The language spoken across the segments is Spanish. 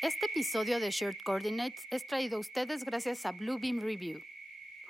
Este episodio de Shared Coordinates es traído a ustedes gracias a Bluebeam Review.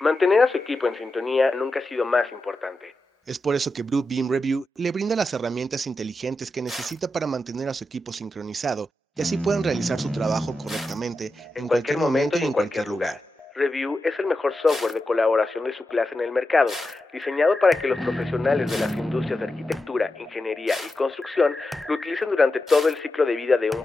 Mantener a su equipo en sintonía nunca ha sido más importante. Es por eso que Bluebeam Review le brinda las herramientas inteligentes que necesita para mantener a su equipo sincronizado y así puedan realizar su trabajo correctamente en cualquier momento y en cualquier lugar. Review es el mejor software de colaboración de su clase en el mercado, diseñado para que los profesionales de las industrias de arquitectura, ingeniería y construcción lo utilicen durante todo el ciclo de vida de un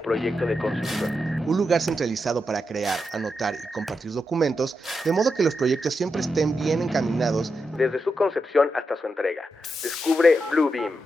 proyecto de construcción. Un lugar centralizado para crear, anotar y compartir documentos, de modo que los proyectos siempre estén bien encaminados desde su concepción hasta su entrega. Descubre Bluebeam.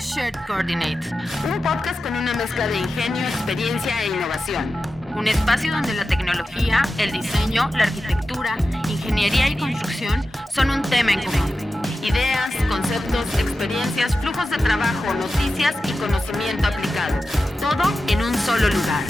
Shared Coordinates, un podcast con una mezcla de ingenio, experiencia e innovación. Un espacio donde la tecnología, el diseño, la arquitectura, ingeniería y construcción son un tema en común. Ideas, conceptos, experiencias, flujos de trabajo, noticias y conocimiento aplicado. Todo en un solo lugar.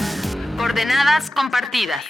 Coordenadas compartidas.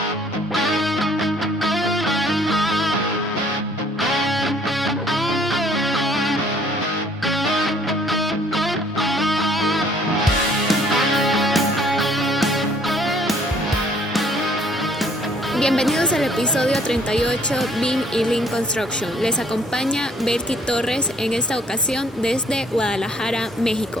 Episodio 38 BIM y Lean Construction. Les acompaña Bertie Torres en esta ocasión desde Guadalajara, México.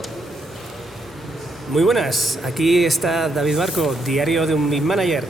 Muy buenas, aquí está David Barco, diario de un BIM Manager.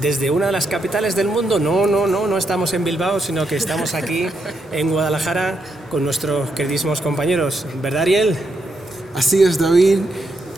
Desde una de las capitales del mundo, no, no, no, no estamos en Bilbao, sino que estamos aquí en Guadalajara con nuestros queridísimos compañeros. ¿Verdad, Ariel? Así es, David.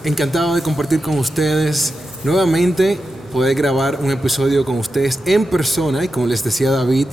Encantado de compartir con ustedes nuevamente poder grabar un episodio con ustedes en persona y como les decía David,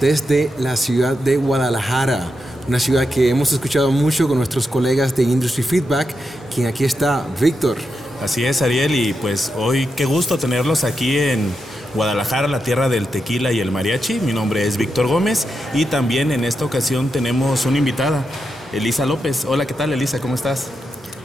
desde la ciudad de Guadalajara, una ciudad que hemos escuchado mucho con nuestros colegas de Industry Feedback, quien aquí está, Víctor. Así es, Ariel, y pues hoy qué gusto tenerlos aquí en Guadalajara, la tierra del tequila y el mariachi. Mi nombre es Víctor Gómez y también en esta ocasión tenemos una invitada, Elisa López. Hola, ¿qué tal, Elisa? ¿Cómo estás?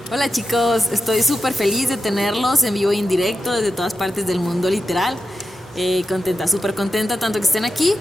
Hola chicos, estoy súper feliz de tenerlos en vivo e indirecto desde todas partes del mundo literal. Eh, contenta, súper contenta tanto que estén aquí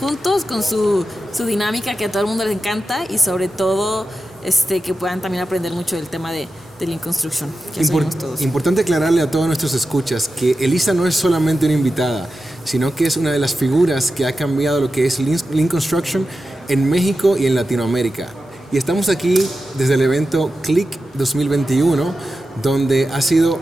juntos con su, su, dinámica que a todo el mundo les encanta y sobre todo este, que puedan también aprender mucho del tema de, de Lean Construction. Que Import, todos. Importante aclararle a todos nuestros escuchas que Elisa no es solamente una invitada, sino que es una de las figuras que ha cambiado lo que es Lean, Lean Construction en México y en Latinoamérica. Y estamos aquí desde el evento Click 2021, donde ha sido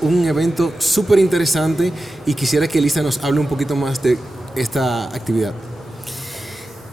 un evento súper interesante y quisiera que Elisa nos hable un poquito más de esta actividad.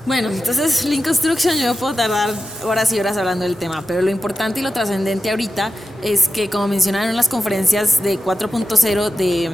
Bueno, entonces Lean Construction yo puedo tardar horas y horas hablando del tema, pero lo importante y lo trascendente ahorita es que como mencionaron en las conferencias de 4.0 de,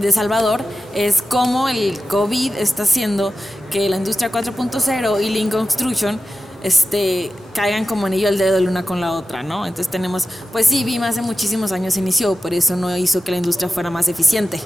de Salvador, es cómo el COVID está haciendo que la industria 4.0 y Lean Construction este, caigan como anillo al dedo de una con la otra, ¿no? Entonces tenemos, pues sí, BIM hace muchísimos años inició, pero eso no hizo que la industria fuera más eficiente.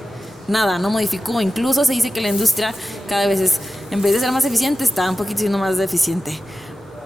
Nada, no modificó. Incluso se dice que la industria cada vez es, en vez de ser más eficiente, está un poquito siendo más deficiente.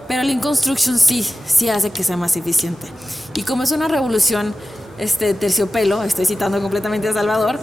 Pero Lean Construction sí, sí hace que sea más eficiente. Y como es una revolución este, terciopelo, estoy citando completamente a Salvador,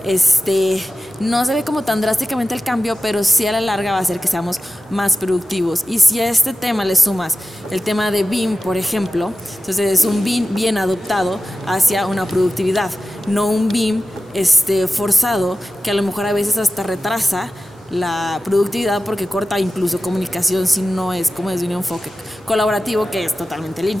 este, no se ve como tan drásticamente el cambio, pero sí a la larga va a hacer que seamos más productivos. Y si a este tema le sumas el tema de BIM, por ejemplo, entonces es un BIM bien adoptado hacia una productividad, no un BIM este, forzado que a lo mejor a veces hasta retrasa la productividad porque corta incluso comunicación si no es como desde un enfoque colaborativo que es totalmente lean.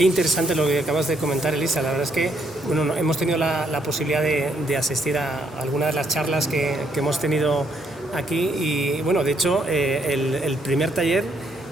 Qué interesante lo que acabas de comentar, Elisa. La verdad es que bueno, hemos tenido la, la posibilidad de, asistir a algunas de las charlas que, hemos tenido aquí y, bueno, de hecho, eh, el, primer taller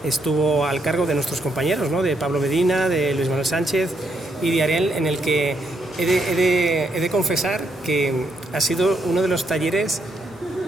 estuvo al cargo de nuestros compañeros, ¿no? de Pablo Medina, de Luis Manuel Sánchez y de Ariel, en el que he de, he he de confesar que ha sido uno de los talleres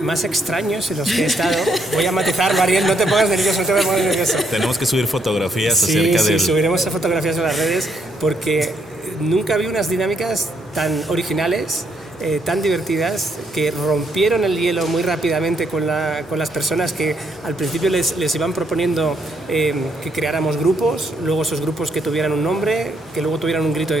más extraños en los que he estado. Voy a matizarlo, Ariel, no te pongas nervioso, no te pongas nervioso. Tenemos que subir fotografías sí, acerca sí, del... subiremos fotografías a las redes porque nunca vi unas dinámicas tan originales, eh, tan divertidas, que rompieron el hielo muy rápidamente con, la, con las personas que al principio les, les iban proponiendo eh, que creáramos grupos, luego esos grupos que tuvieran un nombre, que luego tuvieran un grito de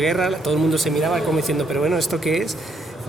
guerra, todo el mundo se miraba como diciendo, pero bueno, ¿esto qué es?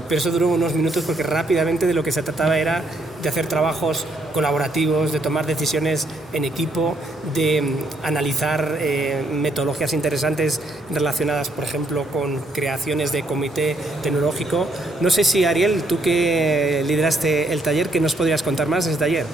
Pero eso duró unos minutos porque rápidamente de lo que se trataba era de hacer trabajos colaborativos, de tomar decisiones en equipo, de mm, analizar eh, metodologías interesantes relacionadas, por ejemplo, con creaciones de comité tecnológico. No sé si, Ariel, tú que lideraste el taller, ¿qué nos podrías contar más de este taller?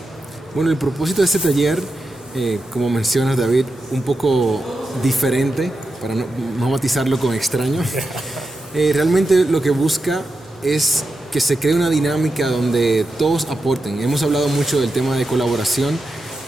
Bueno, el propósito de este taller, eh, como mencionas, David, un poco diferente, para no, matizarlo con extraño. Eh, realmente lo que busca es que se cree una dinámica donde todos aporten. Hemos hablado mucho del tema de colaboración,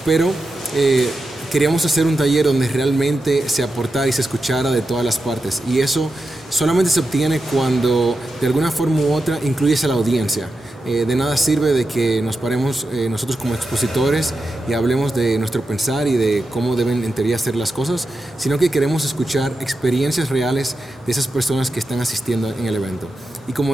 pero eh, queríamos hacer un taller donde realmente se aportara y se escuchara de todas las partes. Y eso solamente se obtiene cuando de alguna forma u otra incluyes a la audiencia. Eh, de nada sirve de que nos paremos eh, nosotros como expositores y hablemos de nuestro pensar y de cómo deben en teoría ser las cosas, sino que queremos escuchar experiencias reales de esas personas que están asistiendo en el evento. Y como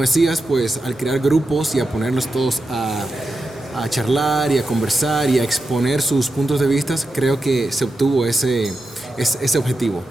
decías, pues al crear grupos y a ponerlos todos a, a charlar y a conversar y a exponer sus puntos de vista, creo que se obtuvo ese, ese, ese objetivo.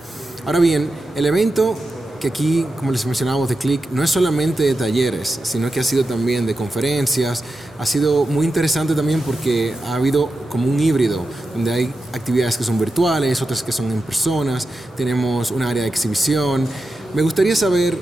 Ahora bien, el evento que aquí, como les mencionábamos, de Click no es solamente de talleres, sino que ha sido también de conferencias. Ha sido muy interesante también porque ha habido como un híbrido, donde hay actividades que son virtuales, otras que son en personas. Tenemos un área de exhibición. Me gustaría saber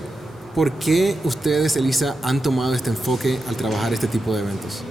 por qué ustedes, Elisa, han tomado este enfoque al trabajar este tipo de eventos.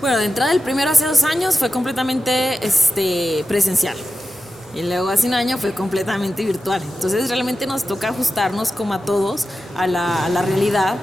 Bueno, de entrada el primero hace dos años fue completamente este, presencial. Y luego hace un año fue completamente virtual. Entonces realmente nos toca ajustarnos como a todos a la, a la realidad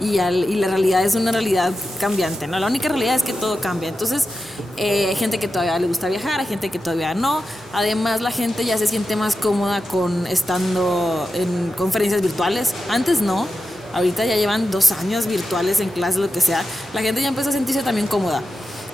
y, al, y, la realidad es una realidad cambiante, ¿no? La única realidad es que todo cambia. Entonces, eh, hay gente que todavía le gusta viajar, hay gente que todavía no. Además, la gente ya se siente más cómoda con estando en conferencias virtuales. Antes no. Ahorita ya llevan dos años virtuales en clases, lo que sea. La gente ya empieza a sentirse también cómoda.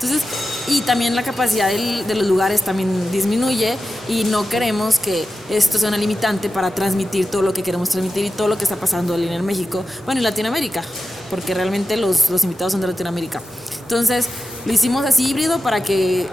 Entonces, y también la capacidad del, de los lugares también disminuye y no queremos que esto sea una limitante para transmitir todo lo que queremos transmitir y todo lo que está pasando en México, bueno, en Latinoamérica, porque realmente los, los invitados son de Latinoamérica. Entonces, lo hicimos así híbrido para que,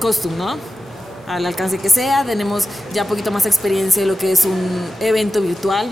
costume, ¿no? Al alcance que sea, tenemos ya poquito más experiencia de lo que es un evento virtual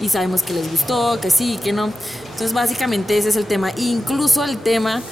y sabemos que les gustó, que sí, que no. Entonces, básicamente ese es el tema. Incluso el tema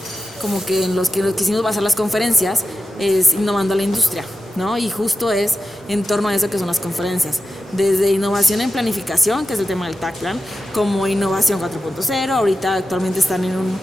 como que en los que quisimos basar las conferencias es innovando la industria, ¿no? Y justo es en torno a eso que son las conferencias, desde innovación en planificación, que es el tema del TAC Plan, como innovación 4.0, ahorita actualmente están en un,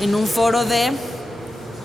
en un foro de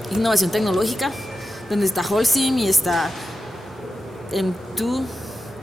innovación tecnológica, donde está Holcim y está M2,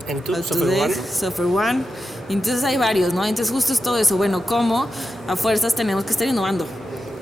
M2 Software One. Software One. Entonces hay varios, ¿no? Entonces justo es todo eso. Bueno, ¿cómo a fuerzas tenemos que estar innovando?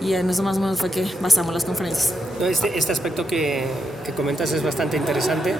Y en eso más o menos fue que basamos las conferencias. Este, este aspecto que, que, comentas es bastante interesante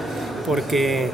porque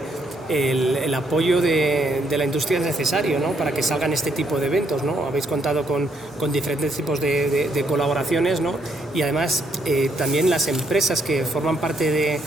el, el apoyo de, de, la industria es necesario ¿no? para que salgan este tipo de eventos. ¿no? Habéis contado con, con diferentes tipos de, de, de, colaboraciones ¿no? y además eh, también las empresas que forman parte de,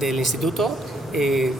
del instituto eh,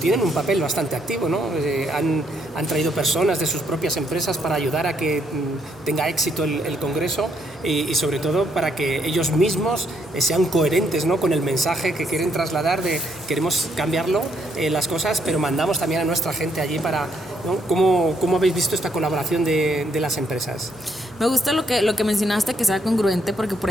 tienen un papel bastante activo, ¿no? Eh, han, han, traído personas de sus propias empresas para ayudar a que mm, tenga éxito el, el Congreso y, y, sobre todo para que ellos mismos eh, sean coherentes ¿no? con el mensaje que quieren trasladar de queremos cambiarlo, eh, las cosas, pero mandamos también a nuestra gente allí para... ¿no? ¿Cómo, ¿Cómo, habéis visto esta colaboración de, de las empresas? Me gusta lo que, lo que mencionaste, que sea congruente, porque, por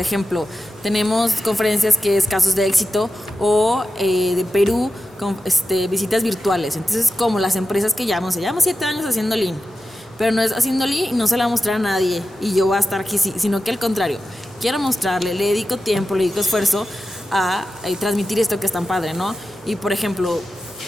ejemplo, tenemos conferencias que es casos de éxito o eh, de Perú, con este, visitas virtuales. Entonces, como las empresas que llevamos, llama siete años haciendo Lean, pero no es haciendo Lean y no se la va a mostrar a nadie y yo voy a estar aquí, sino que al contrario, quiero mostrarle, le dedico tiempo, le dedico esfuerzo a, transmitir esto que es tan padre, ¿no? Y, por ejemplo,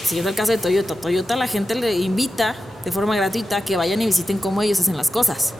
siguiendo el caso de Toyota, Toyota la gente le invita de forma gratuita que vayan y visiten cómo ellos hacen las cosas.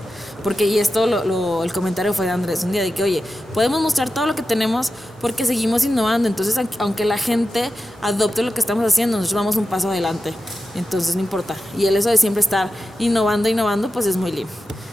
Porque, y esto, el comentario fue de Andrés un día, de que, oye, podemos mostrar todo lo que tenemos porque seguimos innovando. Entonces, aunque la gente adopte lo que estamos haciendo, nosotros vamos un paso adelante. Entonces, no importa. Y el eso de siempre estar innovando, innovando, pues es muy lindo.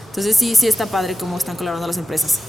Entonces, sí, sí está padre cómo están colaborando las empresas.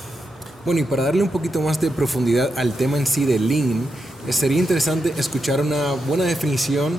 Bueno, y para darle un poquito más de profundidad al tema en sí de Lean, sería interesante escuchar una buena definición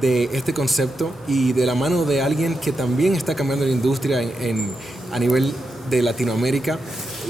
de este concepto y de la mano de alguien que también está cambiando la industria en, en, a nivel de Latinoamérica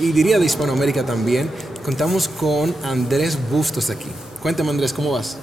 y diría de Hispanoamérica también. Contamos con Andrés Bustos aquí. Cuéntame Andrés, ¿cómo vas?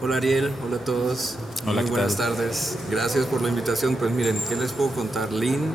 Hola Ariel, hola a todos. Hola, Muy buenas tardes. Gracias por la invitación. Pues miren, ¿qué les puedo contar? Lean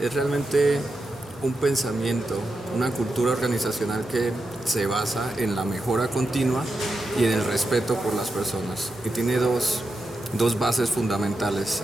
es realmente un pensamiento, una cultura organizacional que se basa en la mejora continua y en el respeto por las personas. Y tiene dos, dos bases fundamentales.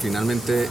Finalmente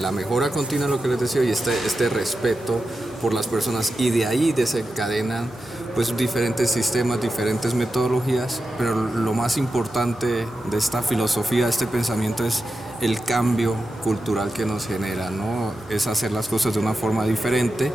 la mejora continua, lo que les decía, y este, este respeto por las personas. Y de ahí desencadenan pues diferentes sistemas, diferentes metodologías, pero lo más importante de esta filosofía, de este pensamiento es el cambio cultural que nos genera, ¿no? Es hacer las cosas de una forma diferente,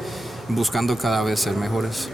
buscando cada vez ser mejores.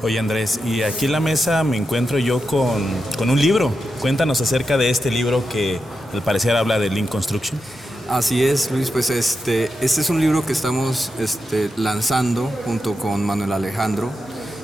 Oye Andrés, y aquí en la mesa me encuentro yo con, con un libro. Cuéntanos acerca de este libro que al parecer habla de Lean Construction. Así es, Luis, pues este, este es un libro que estamos este, lanzando junto con Manuel Alejandro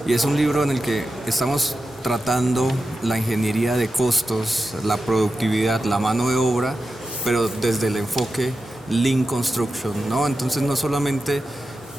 y es un libro en el que estamos tratando la ingeniería de costos, la productividad, la mano de obra, pero desde el enfoque Lean Construction, ¿no? Entonces no solamente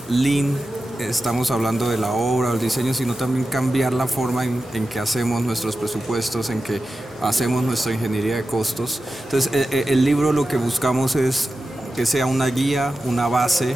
Lean estamos hablando de la obra, el diseño, sino también cambiar la forma en, que hacemos nuestros presupuestos, en que hacemos nuestra ingeniería de costos. Entonces, el, e, el libro lo que buscamos es que sea una guía, una base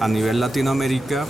a nivel Latinoamérica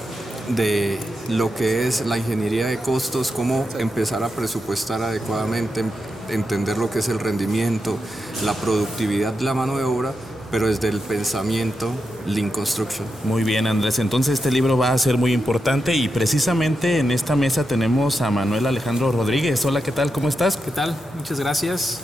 de lo que es la ingeniería de costos, cómo empezar a presupuestar adecuadamente, entender lo que es el rendimiento, la productividad de la mano de obra, pero desde el pensamiento Lean Construction. Muy bien, Andrés. Entonces este libro va a ser muy importante y precisamente en esta mesa tenemos a Manuel Alejandro Rodríguez. Hola, ¿qué tal? ¿Cómo estás? ¿Qué tal? Muchas gracias.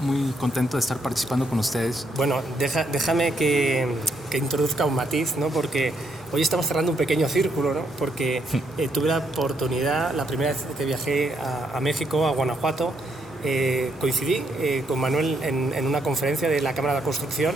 Muy contento de estar participando con ustedes. Bueno, déjame que, que introduzca un matiz, ¿no? Porque Hoy estamos cerrando un pequeño círculo, ¿no? porque eh, tuve la oportunidad, la primera vez que viajé a, México, a Guanajuato, eh, coincidí eh, con Manuel en, una conferencia de la Cámara de Construcción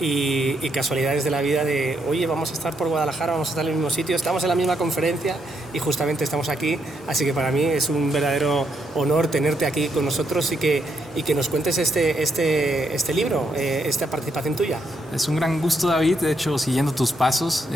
y, casualidades de la vida de, oye, vamos a estar por Guadalajara, vamos a estar en el mismo sitio, estamos en la misma conferencia y justamente estamos aquí, así que para mí es un verdadero honor tenerte aquí con nosotros y que, y que nos cuentes este, este, este libro, eh, esta participación tuya. Es un gran gusto, David, de hecho, siguiendo tus pasos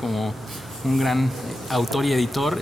como un gran autor y editor.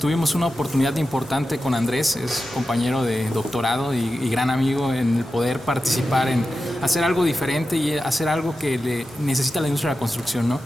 Tuvimos una oportunidad importante con Andrés, es compañero de doctorado y, gran amigo en el poder participar en hacer algo diferente y hacer algo que le necesita la industria de la construcción, ¿no?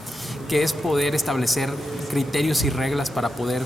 que es poder establecer criterios y reglas para poder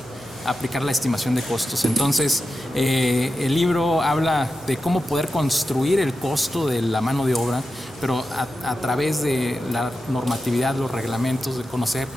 aplicar la estimación de costos. Entonces, eh, el libro habla de cómo poder construir el costo de la mano de obra, pero a, través de la normatividad, los reglamentos, de conocer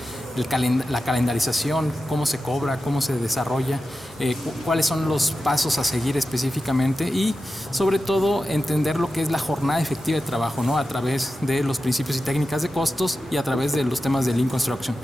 la calendarización, cómo se cobra, cómo se desarrolla, eh, cuáles son los pasos a seguir específicamente y sobre todo entender lo que es la jornada efectiva de trabajo, ¿no? A través de los principios y técnicas de costos y a través de los temas de Lean Construction.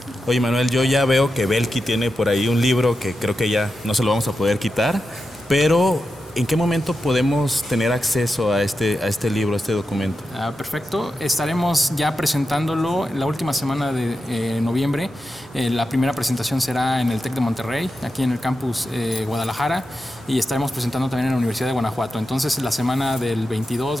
Oye Manuel, yo ya veo que Belki tiene por ahí un libro que creo que ya no se lo vamos a poder quitar, pero ¿En qué momento podemos tener acceso a este, a este libro, a este documento? Ah, perfecto. Estaremos ya presentándolo la última semana de eh, noviembre. Eh, la primera presentación será en el TEC de Monterrey, aquí en el campus eh, Guadalajara, y estaremos presentando también en la Universidad de Guanajuato. Entonces, la semana del 22,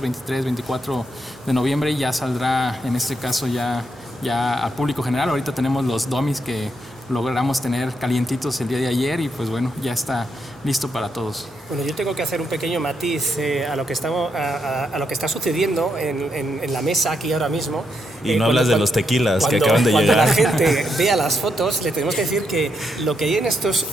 23, 24 de noviembre ya saldrá, en este caso, ya, ya al público general. Ahorita tenemos los domis que logramos tener calientitos el día de ayer y pues bueno, ya está listo para todos. Bueno, yo tengo que hacer un pequeño matiz eh, a, lo que estamos, a, lo que está sucediendo en, en, la mesa aquí ahora mismo. Y eh, no hablas de los tequilas que acaban de llegar. Cuando la gente vea las fotos, le tenemos que decir que lo que hay en estos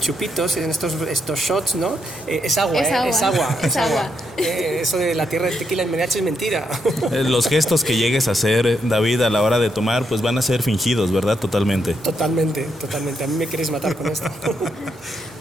chupitos, en estos, estos shots, ¿no? Eh, es, agua, es, agua, es agua, es agua. eso de la tierra de tequila en Mediache es mentira. los gestos que llegues a hacer, David, a la hora de tomar, pues van a ser fingidos, ¿verdad? Totalmente. Totalmente, totalmente. A mí me quieres matar con esto.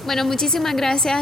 bueno, muchísimas gracias,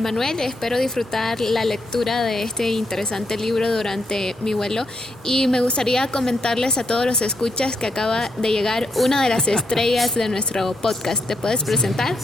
Manuel espero disfrutar la lectura de este interesante libro durante mi vuelo y me gustaría comentarles a todos los escuchas que acaba de llegar una de las estrellas de nuestro podcast. ¿Te puedes presentar?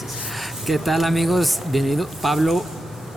¿Qué tal amigos? Bienvenido Pablo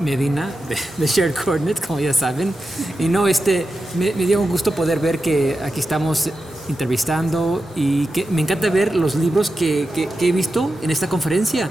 Medina de, Shared Coordinates, como ya saben. Y no, este, me, dio un gusto poder ver que aquí estamos entrevistando y que me encanta ver los libros que, que, he visto en esta conferencia.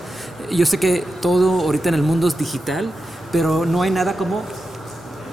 Yo sé que todo ahorita en el mundo es digital, pero no hay nada como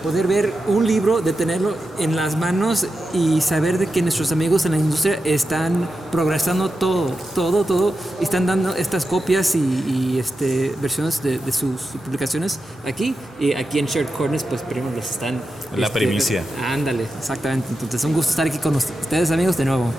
poder ver un libro, de tenerlo en las manos y saber de que nuestros amigos en la industria están progresando todo, todo, todo, y están dando estas copias y, este, versiones de, sus publicaciones aquí, y aquí en Shared Corners, pues primero les están... La este, primicia. Ándale, exactamente. Entonces, un gusto estar aquí con ustedes, amigos, de nuevo.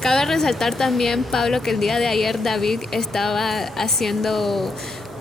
Cabe resaltar también, Pablo, que el día de ayer David estaba haciendo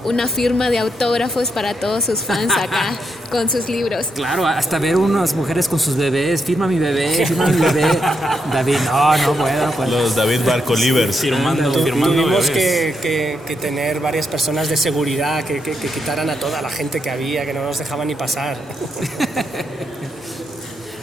una firma de autógrafos para todos sus fans acá con sus libros. Claro, hasta ver unas mujeres con sus bebés, firma mi bebé, firma mi bebé. David, no, no puedo. Pues. Los David Barco Livers. Firmando, firmando Tuvimos que, que, tener varias personas de seguridad que, que quitaran a toda la gente que había, que no nos dejaban ni pasar.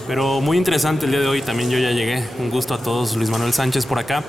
Pero muy interesante el día de hoy, también yo ya llegué. Un gusto a todos, Luis Manuel Sánchez por acá.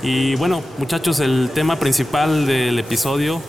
Y bueno, muchachos, el tema principal del episodio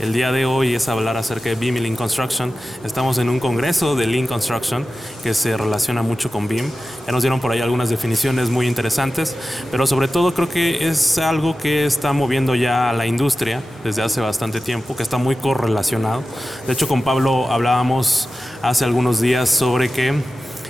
el día de hoy es hablar acerca de BIM y Lean Construction. Estamos en un congreso de Lean Construction que se relaciona mucho con BIM. Ya nos dieron por ahí algunas definiciones muy interesantes, pero sobre todo creo que es algo que está moviendo ya a la industria desde hace bastante tiempo, que está muy correlacionado. De hecho, con Pablo hablábamos hace algunos días sobre que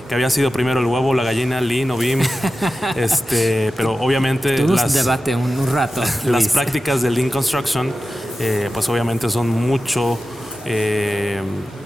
que había sido primero el huevo, la gallina, Lean o BIM. este, pero obviamente las, debate un, rato. Las prácticas de Lean Construction eh, pues obviamente son mucho eh,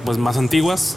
pues más antiguas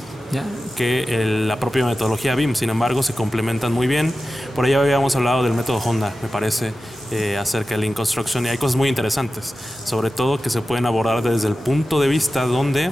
que la propia metodología BIM. Sin embargo, se complementan muy bien. Por ahí habíamos hablado del método Honda, me parece, eh, acerca de Lean Construction y hay cosas muy interesantes, sobre todo que se pueden abordar desde el punto de vista donde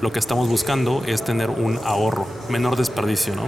lo que estamos buscando es tener un ahorro, menor desperdicio, ¿no?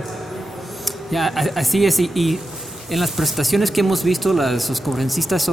Ya, así es. Y, en las presentaciones que hemos visto, los conferencistas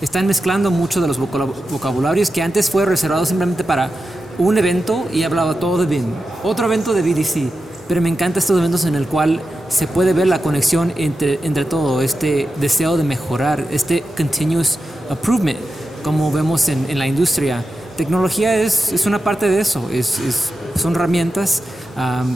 están mezclando mucho de los vocabularios que antes fue reservado simplemente para un evento y hablaba todo de BIM, otro evento de BDC. Pero me encanta estos eventos en el cual se puede ver la conexión entre, entre todo, este deseo de mejorar, este continuous improvement, como vemos en, en la industria. Tecnología es, es, una parte de eso, es, es son herramientas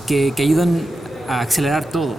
que, que ayudan a acelerar todo.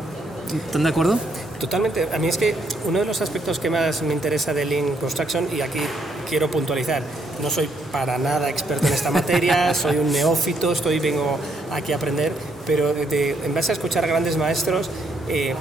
¿Están de acuerdo? Totalmente. A mí es que uno de los aspectos que más me interesa de Lean Construction, y aquí quiero puntualizar, no soy para nada experto en esta materia, soy un neófito, estoy, vengo aquí a aprender, pero en base a escuchar a grandes maestros, eh,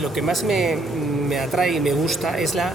lo que más me, me atrae y me gusta es la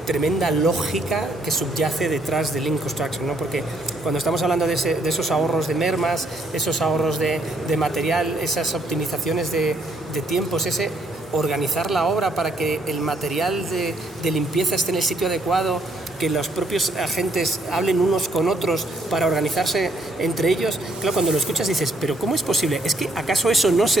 tremenda lógica que subyace detrás de Lean Construction, ¿no? porque cuando estamos hablando de, esos ahorros de mermas, esos ahorros de, material, esas optimizaciones de, de tiempos, ese organizar la obra para que el material de, limpieza esté en el sitio adecuado, que los propios agentes hablen unos con otros para organizarse entre ellos. Claro, cuando lo escuchas dices, pero ¿cómo es posible? ¿Es que acaso eso no se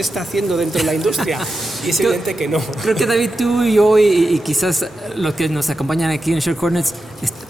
está haciendo dentro de la industria? Y es evidente que no. Creo que David, tú y yo y, quizás los que nos acompañan aquí en Share Coordinates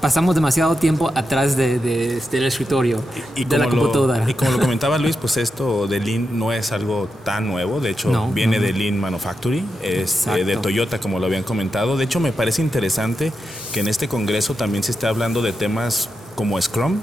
pasamos demasiado tiempo atrás de, del escritorio, y, de la computadora. y como lo comentaba Luis, pues esto de Lean no es algo tan nuevo, de hecho viene de Lean Manufacturing, es eh, de Toyota como lo habían comentado. De hecho me parece interesante que en este congreso también se esté hablando de temas como Scrum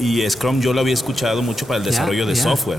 y Scrum yo lo había escuchado mucho para el desarrollo de software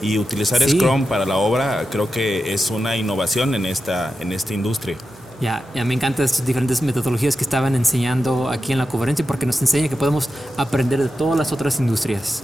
y utilizar Scrum para la obra creo que es una innovación en esta, en esta industria. Ya, ya me encantan estas diferentes metodologías que estaban enseñando aquí en la conferencia porque nos enseña que podemos aprender de todas las otras industrias.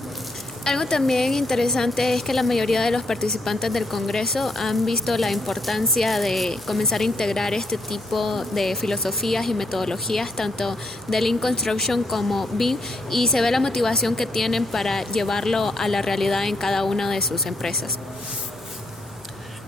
Algo también interesante es que la mayoría de los participantes del Congreso han visto la importancia de comenzar a integrar este tipo de filosofías y metodologías, tanto de Lean Construction como BIM, y se ve la motivación que tienen para llevarlo a la realidad en cada una de sus empresas.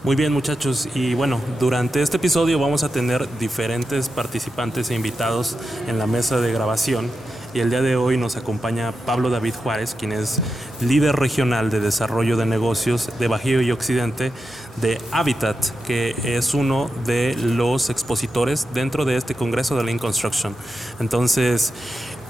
Muy bien muchachos, y bueno, durante este episodio vamos a tener diferentes participantes e invitados en la mesa de grabación. Y el día de hoy nos acompaña Pablo David Juárez, quien es líder regional de desarrollo de negocios de Bajío y Occidente de Habitat, que es uno de los expositores dentro de este Congreso de Lean Construction. Entonces,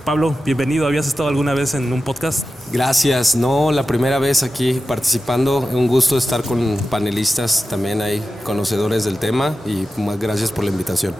Pablo, bienvenido. ¿Habías estado alguna vez en un podcast? Gracias. No, la primera vez aquí participando. Un gusto estar con panelistas también hay conocedores del tema y más gracias por la invitación.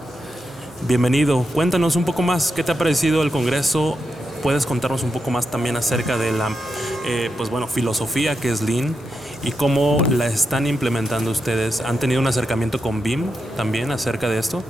Bienvenido. Cuéntanos un poco más. ¿Qué te ha parecido el Congreso? ¿Puedes contarnos un poco más también acerca de la eh, pues bueno, filosofía que es Lean y cómo la están implementando ustedes? ¿Han tenido un acercamiento con BIM también acerca de esto?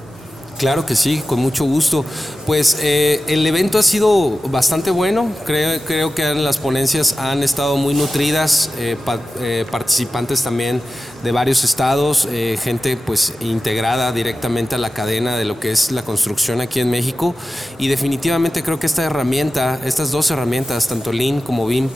Claro que sí, con mucho gusto. Pues eh, el evento ha sido bastante bueno, creo, que las ponencias han estado muy nutridas, eh, eh, participantes también de varios estados, gente pues integrada directamente a la cadena de lo que es la construcción aquí en México y definitivamente creo que esta herramienta, estas dos herramientas, tanto Lean como BIM,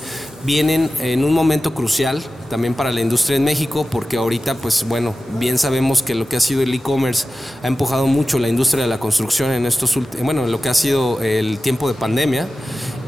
vienen en un momento crucial también para la industria en México, porque ahorita, pues bueno, bien sabemos que lo que ha sido el e-commerce ha empujado mucho la industria de la construcción en estos últimos, bueno, en lo que ha sido el tiempo de pandemia.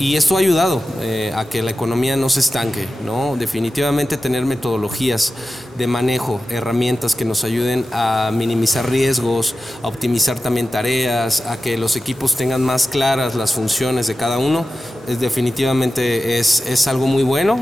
Y esto ha ayudado eh, a que la economía no se estanque, ¿no? Definitivamente tener metodologías de manejo, herramientas que nos ayuden a minimizar riesgos, a optimizar también tareas, a que los equipos tengan más claras las funciones de cada uno, es, definitivamente es, es algo muy bueno.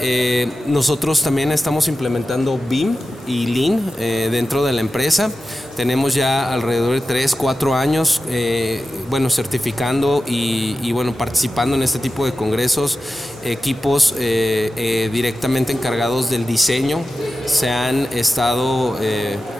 Eh, nosotros también estamos implementando BIM y Lean eh, dentro de la empresa. Tenemos ya alrededor de 3, 4 años, eh, bueno, certificando y, bueno, participando en este tipo de congresos. Equipos directamente encargados del diseño se han estado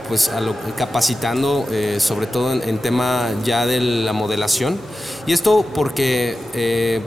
pues capacitando sobre todo en, en, tema ya de la modelación. Y esto porque,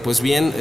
pues bien,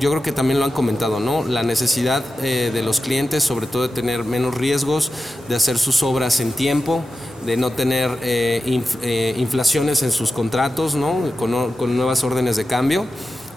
yo creo que también lo han comentado, ¿no? La necesidad eh, de los clientes, sobre todo de tener menos riesgos, de hacer sus obras en tiempo, de no tener eh, eh, inflaciones en sus contratos, ¿no? Con, con, nuevas órdenes de cambio.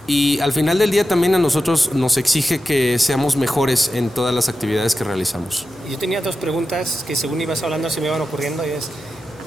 Y al final del día también a nosotros nos exige que seamos mejores en todas las actividades que realizamos. Yo tenía dos preguntas que según ibas hablando se me iban ocurriendo y es,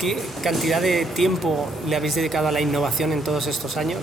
¿qué cantidad de tiempo le habéis dedicado a la innovación en todos estos años?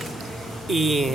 Y,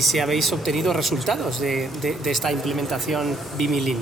si habéis obtenido resultados de, esta implementación BIM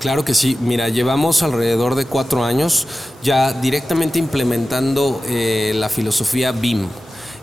Claro que sí, mira, llevamos alrededor de cuatro años ya directamente implementando eh, la filosofía BIM.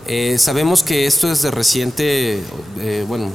Eh, sabemos que esto es de reciente, eh, bueno,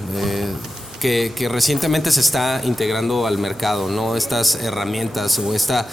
que, recientemente se está integrando al mercado, ¿no? Estas herramientas o esta,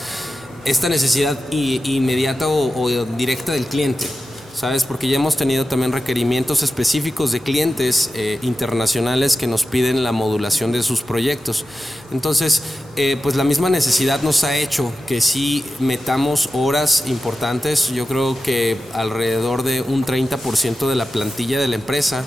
esta necesidad inmediata o directa del cliente. ¿Sabes? Porque ya hemos tenido también requerimientos específicos de clientes eh, internacionales que nos piden la modulación de sus proyectos. Entonces, eh, pues la misma necesidad nos ha hecho que sí metamos horas importantes. Yo creo que alrededor de un 30% de la plantilla de la empresa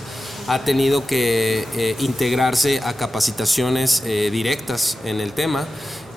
ha tenido que eh, integrarse a capacitaciones directas en el tema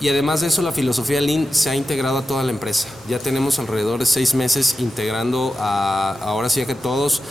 y además de eso, la filosofía Lean se ha integrado a toda la empresa. Ya tenemos alrededor de seis meses integrando a, ahora sí a que todos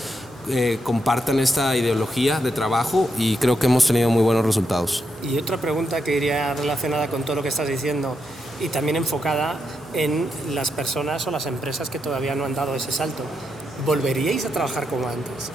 eh, compartan esta ideología de trabajo y creo que hemos tenido muy buenos resultados. Y otra pregunta que iría relacionada con todo lo que estás diciendo y también enfocada en las personas o las empresas que todavía no han dado ese salto. ¿Volveríais a trabajar como antes?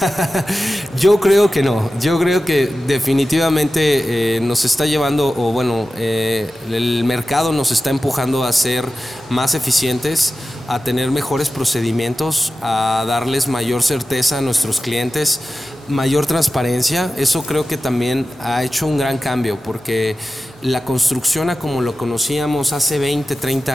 Yo creo que no, yo creo que definitivamente eh, nos está llevando, o bueno, eh, el mercado nos está empujando a ser más eficientes, a tener mejores procedimientos, a darles mayor certeza a nuestros clientes, mayor transparencia. Eso creo que también ha hecho un gran cambio porque la construcción a como lo conocíamos hace 20, 30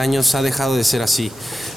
años ha dejado de ser así.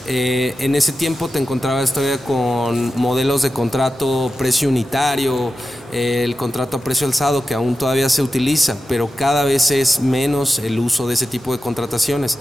Eh, en ese tiempo te encontrabas todavía con modelos de contrato precio unitario, el contrato a precio alzado que aún todavía se utiliza, pero cada vez es menos el uso de ese tipo de contrataciones.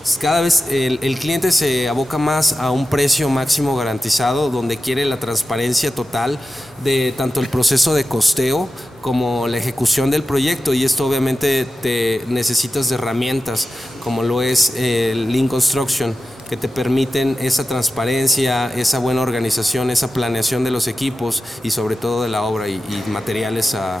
Cada vez el, cliente se aboca más a un precio máximo garantizado donde quiere la transparencia total de tanto el proceso de costeo como la ejecución del proyecto y esto obviamente te necesitas de herramientas como lo es el Lean Construction que te permiten esa transparencia, esa buena organización, esa planeación de los equipos y sobre todo de la obra y, materiales a,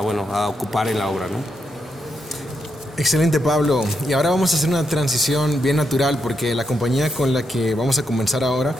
bueno, a ocupar en la obra. ¿no? Excelente Pablo. Y ahora vamos a hacer una transición bien natural porque la compañía con la que vamos a comenzar ahora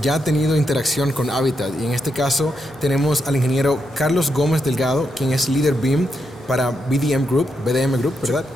ya ha tenido interacción con Habitat y en este caso tenemos al ingeniero Carlos Gómez Delgado, quien es líder BIM para BDM Group, BDM Group, ¿verdad?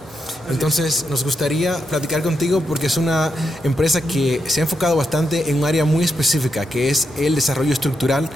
Entonces nos gustaría platicar contigo porque es una empresa que se ha enfocado bastante en un área muy específica, que es el desarrollo estructural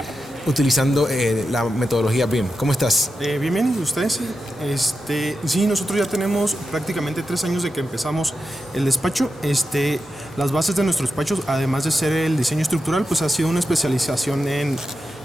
utilizando eh, la metodología BIM. ¿Cómo estás? Eh, bien, bien, ¿ustedes? Este, sí, nosotros ya tenemos prácticamente tres años de que empezamos el despacho. Este, las bases de nuestro despacho, además de ser el diseño estructural, pues ha sido una especialización en,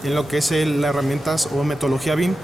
en lo que es el, las herramientas o metodología BIM.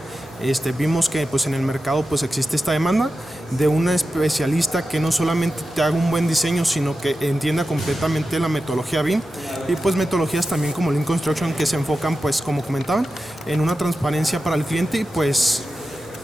Este, vimos que pues, en el mercado pues, existe esta demanda de una especialista que no solamente te haga un buen diseño, sino que entienda completamente la metodología BIM y pues metodologías también como Lean Construction que se enfocan, pues como comentaban, en una transparencia para el cliente y pues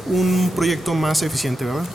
un proyecto más eficiente, ¿verdad?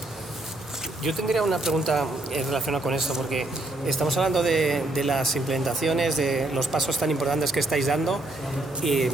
Yo tendría una pregunta eh, relacionada con esto, porque estamos hablando de, las implementaciones, de los pasos tan importantes que estáis dando,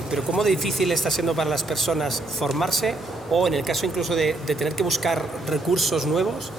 pero ¿cómo difícil está siendo para las personas formarse o en el caso incluso de, tener que buscar recursos nuevos?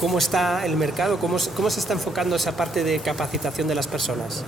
¿Cómo está el mercado? ¿Cómo, ¿Cómo se está enfocando esa parte de capacitación de las personas?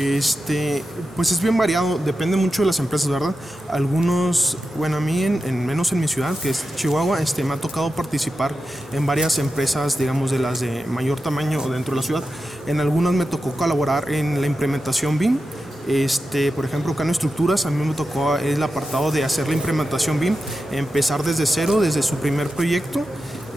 Este, pues es bien variado, depende mucho de las empresas, ¿verdad? Algunos, bueno, a mí en, menos en mi ciudad, que es Chihuahua, este, me ha tocado participar en varias empresas, digamos, de las de mayor tamaño dentro de la ciudad. En algunas me tocó colaborar en la implementación BIM. Este, por ejemplo, Cano Estructuras, a mí me tocó el apartado de hacer la implementación BIM, empezar desde cero, desde su primer proyecto,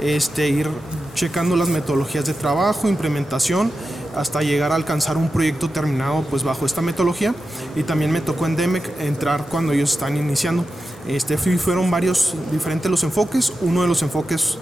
este, ir checando las metodologías de trabajo, implementación, hasta llegar a alcanzar un proyecto terminado pues bajo esta metodología. Y también me tocó en DEMEC entrar cuando ellos están iniciando. Este, fueron varios diferentes los enfoques, uno de los enfoques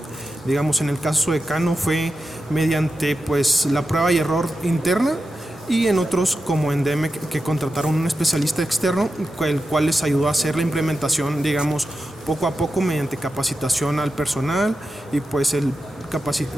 digamos en el caso de Cano fue mediante pues la prueba y error interna. Y en otros como en DEMEC que contrataron un especialista externo el cual les ayudó a hacer la implementación digamos poco a poco mediante capacitación al personal y pues el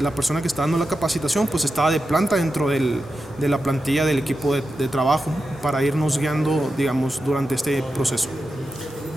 la persona que está dando la capacitación pues estaba de planta dentro del, de la plantilla del equipo de, trabajo para irnos guiando, digamos, durante este proceso.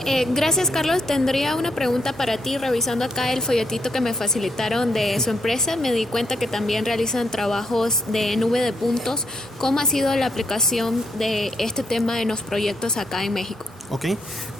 Eh, gracias Carlos, tendría una pregunta para ti. Revisando acá el folletito que me facilitaron de su empresa, me di cuenta que también realizan trabajos de nube de puntos. ¿Cómo ha sido la aplicación de este tema en los proyectos acá en México? Ok,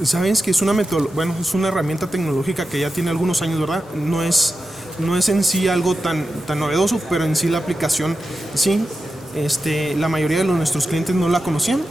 sabes que es una bueno, es una herramienta tecnológica que ya tiene algunos años, ¿verdad? No es no es en sí algo tan, tan novedoso, pero en sí la aplicación sí. Este, la mayoría de nuestros clientes no la conocían.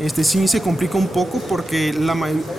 Este, sí se complica un poco porque la,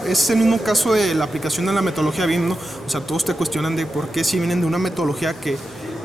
es el mismo caso de la aplicación de la metodología BIM, ¿no? O sea, todos te cuestionan de por qué si vienen de una metodología que,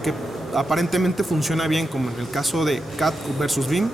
que aparentemente funciona bien, como en el caso de CAD versus BIM,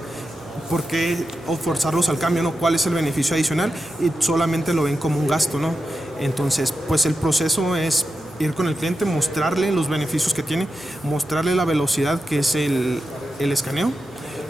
¿por qué forzarlos al cambio? ¿no? ¿Cuál es el beneficio adicional? Y solamente lo ven como un gasto, ¿no? Entonces, pues el proceso es ir con el cliente, mostrarle los beneficios que tiene, mostrarle la velocidad que es el, el escaneo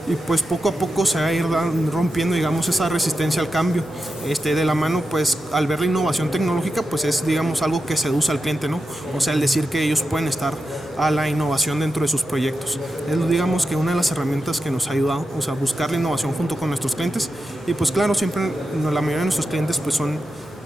y pues poco a poco se va a ir rompiendo digamos esa resistencia al cambio. Este de la mano pues al ver la innovación tecnológica pues es digamos algo que seduce al cliente no o sea el decir que ellos pueden estar a la innovación dentro de sus proyectos. Es digamos que una de las herramientas que nos ha ayudado o sea buscar la innovación junto con nuestros clientes. Y pues claro siempre la mayoría de nuestros clientes pues son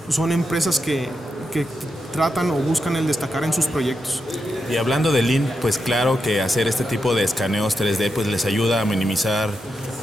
son empresas que, que tratan o buscan el destacar en sus proyectos. Y hablando de Lean, pues claro que hacer este tipo de escaneos 3D pues les ayuda a minimizar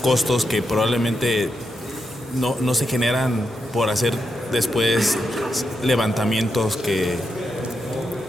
costos que probablemente no, no se generan por hacer después levantamientos que,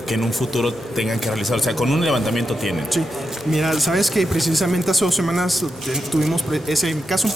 que en un futuro tengan que realizar. O sea, con un levantamiento tienen. Sí, mira, sabes que precisamente hace dos semanas tuvimos ese caso.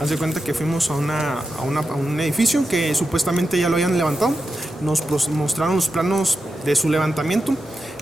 Haz de cuenta que fuimos a, una, a, una, a un edificio que supuestamente ya lo habían levantado. Nos mostraron los planos de su levantamiento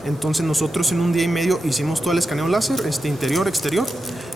entonces nosotros en un día y medio hicimos todo el escaneo láser, este interior, exterior,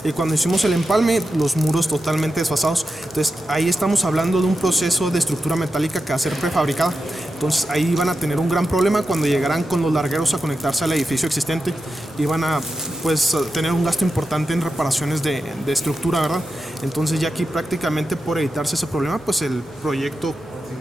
y cuando hicimos el empalme, los muros totalmente desfasados. Entonces ahí estamos hablando de un proceso de estructura metálica que va a ser prefabricada. Entonces ahí van a tener un gran problema cuando llegarán con los largueros a conectarse al edificio existente y a pues tener un gasto importante en reparaciones de, de estructura, ¿verdad? Entonces ya aquí prácticamente por evitarse ese problema, pues el proyecto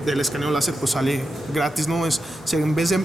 del escaneo láser pues sale gratis, ¿no? Es, en vez de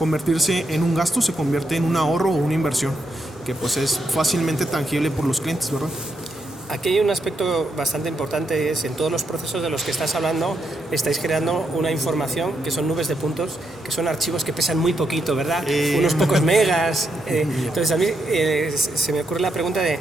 convertirse en un gasto se convierte en un ahorro o una inversión, que pues es fácilmente tangible por los clientes, ¿verdad? Aquí hay un aspecto bastante importante, es en todos los procesos de los que estás hablando, estáis creando una información que son nubes de puntos, que son archivos que pesan muy poquito, ¿verdad? Eh. Unos pocos megas. Eh, entonces a mí eh, se me ocurre la pregunta de,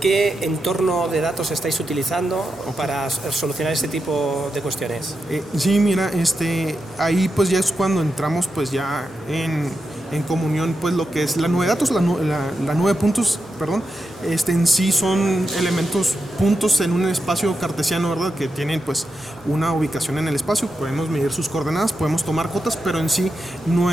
¿Qué entorno de datos estáis utilizando para solucionar este tipo de cuestiones? Eh, sí, mira, este, ahí pues ya es cuando entramos pues ya en, en comunión pues lo que es la nube de datos, la, la, puntos, perdón, este, en sí son elementos, puntos en un espacio cartesiano, ¿verdad? Que tienen pues una ubicación en el espacio, podemos medir sus coordenadas, podemos tomar cotas, pero en sí no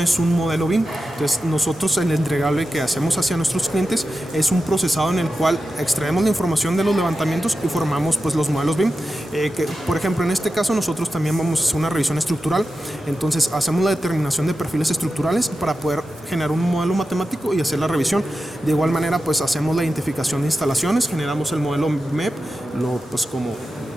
es un modelo BIM. Entonces nosotros el entregable que hacemos hacia nuestros clientes es un procesado en el cual extraemos la información de los levantamientos y formamos pues los modelos BIM. Eh, por ejemplo, en este caso nosotros también vamos a hacer una revisión estructural, entonces hacemos la determinación de perfiles estructurales para poder generar un modelo matemático y hacer la revisión. De igual manera pues hacemos la identificación de instalaciones, generamos el modelo MEP, lo, pues como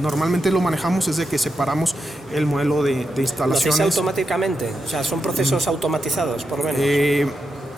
normalmente lo manejamos es de que separamos el modelo de, de instalaciones. ¿Lo automáticamente? O sea, son procesos automatizados, por lo menos. Eh,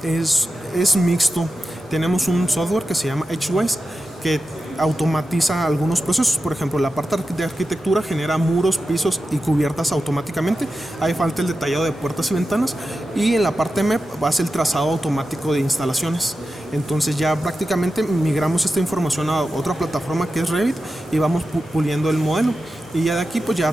es, es mixto. Tenemos un software que se llama Edgewise que automatiza algunos procesos. Por ejemplo, la parte de arquitectura genera muros, pisos y cubiertas automáticamente. Ahí falta el detallado de puertas y ventanas. Y en la parte MEP ser el trazado automático de instalaciones. Entonces ya prácticamente migramos esta información a otra plataforma que es Revit y vamos puliendo el modelo. Y ya de aquí pues ya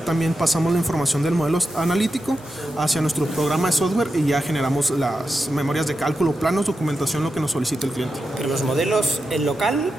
también pasamos la información del modelo analítico hacia nuestro programa de software y ya generamos las memorias de cálculo, planos, documentación, lo que nos solicita el cliente. Pero los modelos en local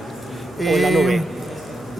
o la nube? Eh,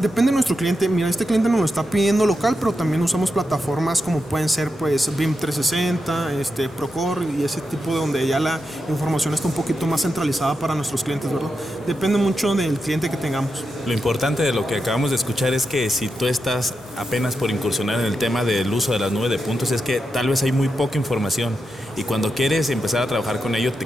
depende de nuestro cliente. Mira, este cliente nos lo está pidiendo local, pero también usamos plataformas como pueden ser pues BIM 360, este, Procore y ese tipo de donde ya la información está un poquito más centralizada para nuestros clientes, ¿verdad? Depende mucho del cliente que tengamos. Lo importante de lo que acabamos de escuchar es que si tú estás apenas por incursionar en el tema del uso de las nubes de puntos, es que tal vez hay muy poca información y cuando quieres empezar a trabajar con ello te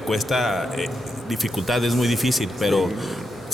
cuesta eh, dificultad, es muy difícil, pero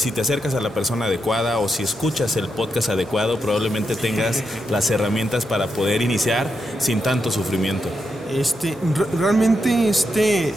si te acercas a la persona adecuada o si escuchas el podcast adecuado, probablemente tengas las herramientas para poder iniciar sin tanto sufrimiento. Este, realmente este,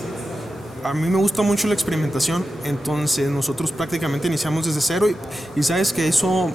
a mí me gusta mucho la experimentación, entonces nosotros prácticamente iniciamos desde cero y, y sabes que eso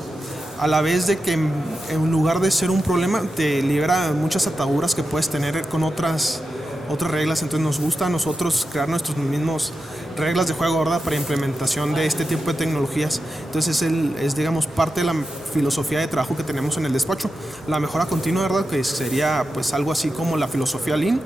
a la vez de que en lugar de ser un problema te libera muchas ataduras que puedes tener con otras otras reglas, entonces nos gusta a nosotros crear nuestros mismos reglas de juego, ¿verdad? Para implementación de este tipo de tecnologías. Entonces es, el, es, digamos, parte de la filosofía de trabajo que tenemos en el despacho. La mejora continua, ¿verdad? Que sería pues algo así como la filosofía Lean,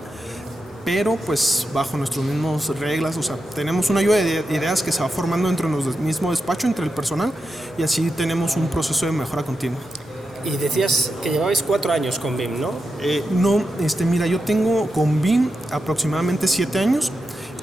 pero pues bajo nuestras mismas reglas, o sea, tenemos una lluvia de ideas que se va formando dentro de nuestro mismo despacho, entre el personal, y así tenemos un proceso de mejora continua. Y decías que llevabais cuatro años con BIM, ¿no? Eh, no, este, mira, yo tengo con BIM aproximadamente siete años.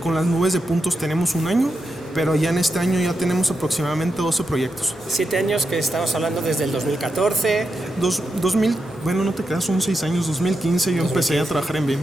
Con las nubes de puntos tenemos un año, pero ya en este año ya tenemos aproximadamente 12 proyectos. Siete años que estamos hablando desde el 2014. Dos, 2000, bueno, no te creas, son seis años. 2015 yo empecé a trabajar en BIM.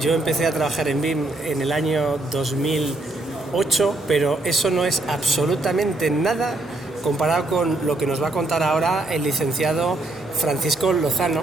Yo empecé a trabajar en BIM en el año 2008, pero eso no es absolutamente nada comparado con lo que nos va a contar ahora el licenciado Francisco Lozano,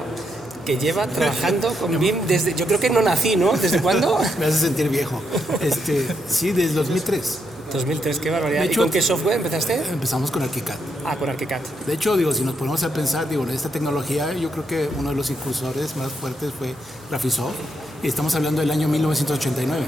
que lleva trabajando con BIM desde, yo creo que no nací, ¿no? ¿Desde cuándo? Me hace sentir viejo. Este, sí, desde 2003. 2003, qué barbaridad. ¿Y con qué software empezaste? Empezamos con ArchiCAD. Ah, con ArchiCAD. De hecho, digo, si nos ponemos a pensar, digo, en esta tecnología, yo creo que uno de los incursores más fuertes fue Graphisoft, y estamos hablando del año 1989.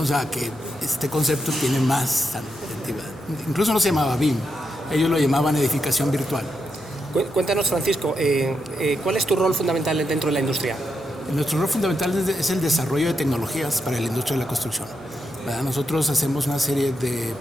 O sea, que este concepto tiene más Incluso no se llamaba BIM, ellos lo llamaban edificación virtual. Cuéntanos, Francisco, eh, eh, ¿cuál es tu rol fundamental dentro de la industria? Nuestro rol fundamental es el desarrollo de tecnologías para la industria de la construcción. Nosotros hacemos una serie de,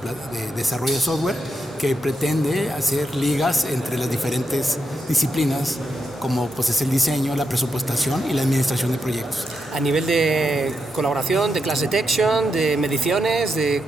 desarrollo de software que pretende hacer ligas entre las diferentes disciplinas, como pues, es el diseño, la presupuestación y la administración de proyectos. A nivel de colaboración, de class detection, de mediciones, de...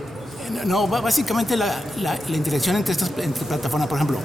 No, básicamente la, la, interacción entre estas plataformas, por ejemplo,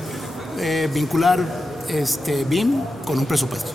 eh, vincular este, BIM con un presupuesto.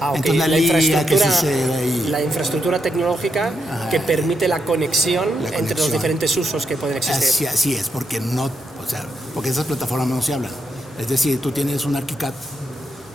Ah, Entonces, la, infraestructura, la infraestructura tecnológica que permite la conexión, entre los diferentes usos que pueden existir. Así, es, porque no, o sea, porque esas plataformas no se hablan. Es decir, tú tienes un ArchiCAD,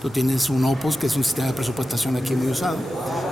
tú tienes un Opus, que es un sistema de presupuestación aquí muy usado,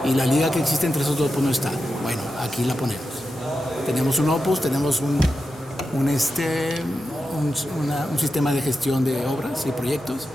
y la liga que existe entre esos dos pues no está. Bueno, aquí la ponemos. Tenemos un Opus, tenemos un, un este, un, sistema de gestión de obras y proyectos,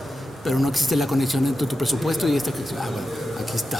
pero no existe la conexión entre tu presupuesto y esta Ah, bueno, aquí está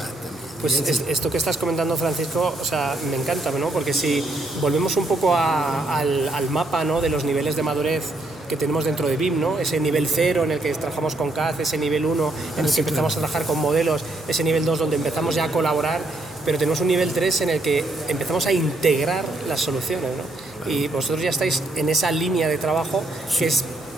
Pues esto que estás comentando, Francisco, o sea, me encanta, ¿no? Porque si volvemos un poco al, al, mapa, ¿no? De los niveles de madurez que tenemos dentro de BIM, ¿no? Ese nivel 0 en el que trabajamos con CAD, ese nivel 1 en el que empezamos a trabajar con modelos, ese nivel 2 donde empezamos ya a colaborar, pero tenemos un nivel 3 en el que empezamos a integrar las soluciones, ¿no? Y vosotros ya estáis en esa línea de trabajo que es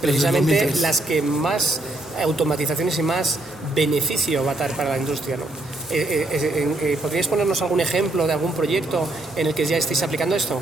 precisamente las que más automatizaciones y más beneficio va a dar para la industria, ¿no? Eh, eh, eh, ¿Podríais ponernos algún ejemplo de algún proyecto en el que ya estéis aplicando esto?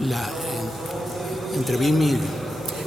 La, entre BIM y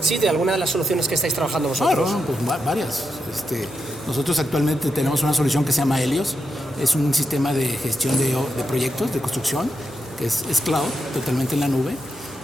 Sí, de alguna de las soluciones que estáis trabajando vosotros. Claro, pues varias. Este, nosotros actualmente tenemos una solución que se llama Helios. Es un sistema de gestión de, proyectos, de construcción, que es, cloud, totalmente en la nube.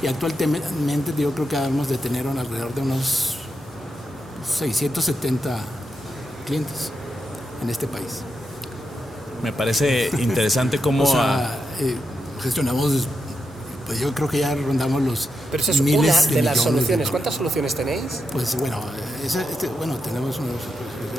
Y actualmente yo creo que debemos de tener alrededor de unos 670 clientes en este país. Me parece interesante cómo... o sea, eh, gestionamos, pues yo creo que ya rondamos los Pero esa es una de, las soluciones. ¿Cuántas soluciones tenéis? Pues bueno, este, bueno tenemos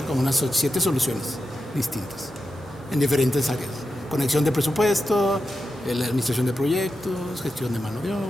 como unas siete soluciones distintas en diferentes áreas. Conexión de presupuesto, la administración de proyectos, gestión de mano de obra.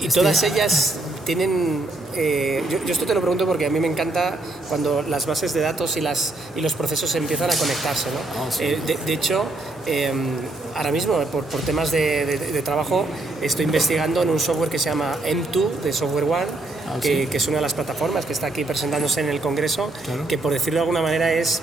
Y todas ellas tienen, eh, yo, esto te lo pregunto porque a mí me encanta cuando las bases de datos y, las, y los procesos empiezan a conectarse. ¿no? Ah, eh, de, hecho, em, ahora mismo, por, por temas de, trabajo, estoy investigando en un software que se llama M2 de Software One, ah, que, que, es una de las plataformas que está aquí presentándose en el Congreso, que por decirlo de alguna manera es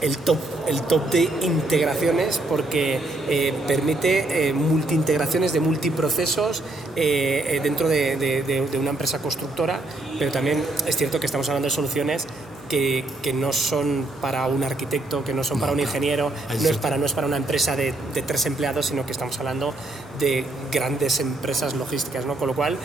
el top, el top de integraciones porque eh, permite eh, multiintegraciones de multiprocesos eh, eh, dentro de, una empresa constructora, pero también es cierto que estamos hablando de soluciones que, que no son para un arquitecto, que no son para un ingeniero, no es para, no es para una empresa de, tres empleados, sino que estamos hablando de grandes empresas logísticas, ¿no? Con lo cual,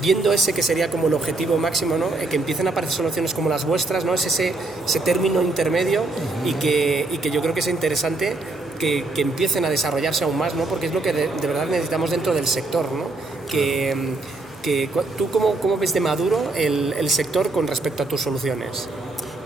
viendo ese que sería como el objetivo máximo, ¿no? Eh, que empiecen a aparecer soluciones como las vuestras, ¿no? es ese, ese término intermedio y, que, y que yo creo que es interesante que, que, empiecen a desarrollarse aún más, ¿no? porque es lo que de, verdad necesitamos dentro del sector. ¿no? Que, que, ¿Tú cómo, cómo, ves de maduro el, el, sector con respecto a tus soluciones?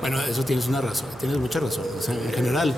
Bueno, eso tienes una razón, tienes mucha razón. en general,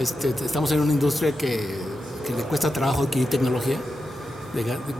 este, estamos en una industria que, que le cuesta trabajo adquirir tecnología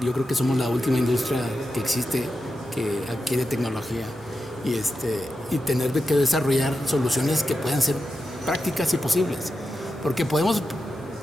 yo creo que somos la última industria que existe que adquiere tecnología y, este, y tener que desarrollar soluciones que puedan ser prácticas y posibles. Porque podemos,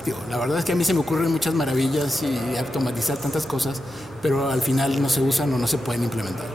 digo, la verdad es que a mí se me ocurren muchas maravillas y automatizar tantas cosas, pero al final no se usan o no se pueden implementar.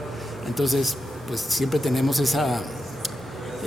Entonces, pues siempre tenemos esa,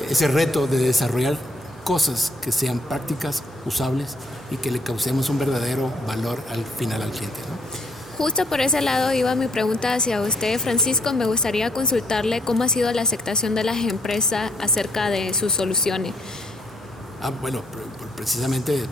ese reto de desarrollar cosas que sean prácticas, usables y que le causemos un verdadero valor al final al cliente. ¿no? Justo por ese lado iba mi pregunta hacia usted, Francisco. Me gustaría consultarle cómo ha sido la aceptación de las empresas acerca de sus soluciones. Ah, bueno, precisamente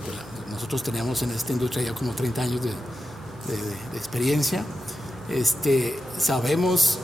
nosotros teníamos en esta industria ya como 30 años de, experiencia. Este, sabemos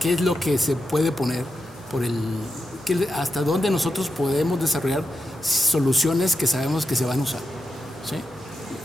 qué es lo que se puede poner por el hasta dónde nosotros podemos desarrollar soluciones que sabemos que se van a usar. ¿sí?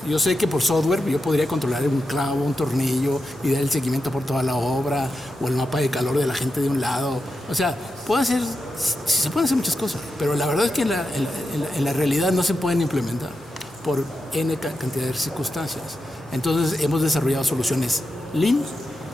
Yo sé que por software yo podría controlar un clavo, un tornillo y dar el seguimiento por toda la obra o el mapa de calor de la gente de un lado. O sea, puede hacer, se pueden hacer muchas cosas, pero la verdad es que en la, en la realidad no se pueden implementar por N cantidad de circunstancias. Entonces hemos desarrollado soluciones Lean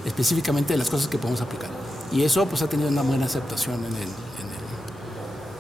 específicamente de las cosas que podemos aplicar. Y eso pues ha tenido una buena aceptación en el,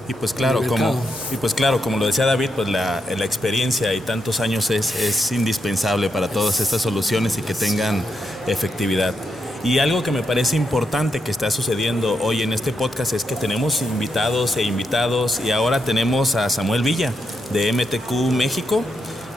y pues claro, como, y pues claro, como lo decía David, pues la, la experiencia y tantos años es, es, indispensable para todas estas soluciones y que tengan efectividad. Y algo que me parece importante que está sucediendo hoy en este podcast es que tenemos invitados e invitados y ahora tenemos a Samuel Villa de MTQ México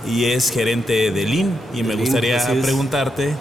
y es gerente de Lean y me gustaría preguntarte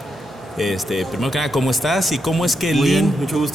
este, primero que nada, ¿cómo estás? ¿Y cómo es que Lean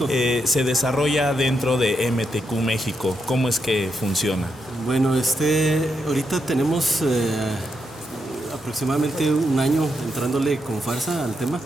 eh, se desarrolla dentro de MTQ México? ¿Cómo es que funciona? Bueno, este, ahorita tenemos eh, aproximadamente un año entrándole con fuerza al tema.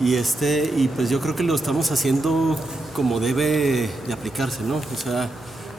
Y, este, y pues yo creo que lo estamos haciendo como debe de aplicarse, ¿no? O sea,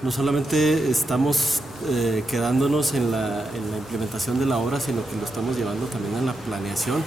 no solamente estamos eh, quedándonos en la, en la implementación de la obra, sino que lo estamos llevando también en la planeación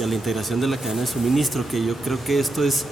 y a la integración de la cadena de suministro, que yo creo que esto es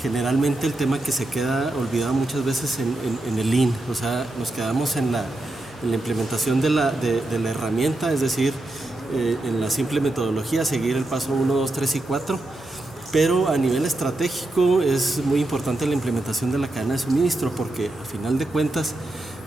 generalmente el tema que se queda olvidado muchas veces en, el Lean, o sea, nos quedamos en la, implementación de la, de, la, herramienta, es decir, eh, en la simple metodología, seguir el paso 1, 2, 3 y 4, pero a nivel estratégico es muy importante la implementación de la cadena de suministro, porque al final de cuentas,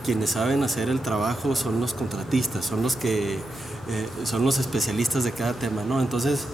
quienes saben hacer el trabajo son los contratistas, son los que eh, son los especialistas de cada tema, ¿no? Entonces,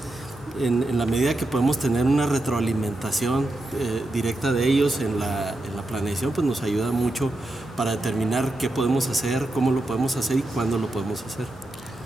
en, la medida que podemos tener una retroalimentación eh, directa de ellos en la, en la, planeación, pues nos ayuda mucho para determinar qué podemos hacer, cómo lo podemos hacer y cuándo lo podemos hacer.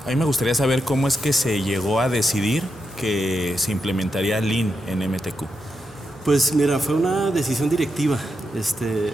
A mí me gustaría saber cómo es que se llegó a decidir que se implementaría Lean en MTQ. Pues mira, fue una decisión directiva. Este,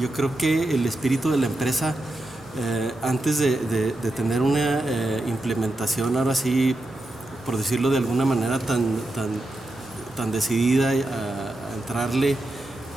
yo creo que el espíritu de la empresa, eh, antes de, de, tener una eh, implementación ahora sí por decirlo de alguna manera, tan, tan, tan decidida a, entrarle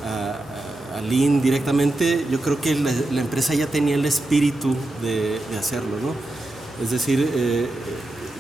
a, a, Lean directamente, yo creo que la, empresa ya tenía el espíritu de, hacerlo, ¿no? Es decir, eh,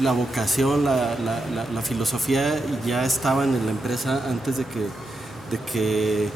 la vocación, la, la, filosofía ya estaban en la empresa antes de que, de que eh,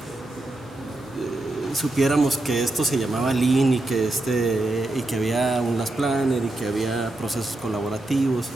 supiéramos que esto se llamaba Lean y que, este, y que había un Last Planner y que había procesos colaborativos.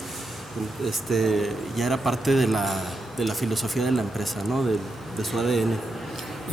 Este, ya era parte de la, de la filosofía de la empresa, ¿no? de, de su ADN.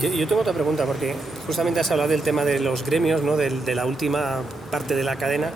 Yo, tengo otra pregunta, porque justamente has hablado del tema de los gremios, ¿no? de, de la última parte de la cadena.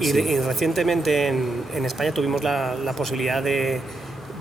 Y, recientemente en, España tuvimos la, posibilidad de,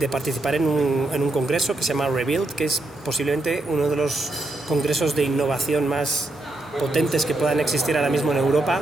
participar en un, congreso que se llama Rebuild, que es posiblemente uno de los congresos de innovación más potentes que puedan existir ahora mismo en Europa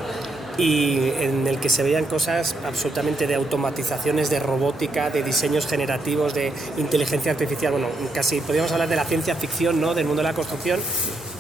y en el que se veían cosas absolutamente de automatizaciones, de robótica, de diseños generativos, de inteligencia artificial, bueno, casi podríamos hablar de la ciencia ficción, ¿no? del mundo de la construcción,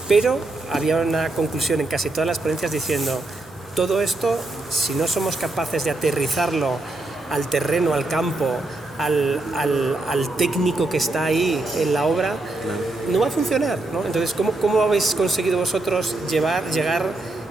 pero había una conclusión en casi todas las ponencias diciendo todo esto, si no somos capaces de aterrizarlo al terreno, al campo, al, técnico que está ahí en la obra, no va a funcionar. ¿no? Entonces, ¿cómo, ¿cómo, habéis conseguido vosotros llevar, llegar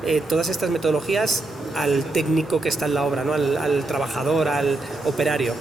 eh, todas estas metodologías al técnico que está en la obra, ¿no? al, trabajador, al operario?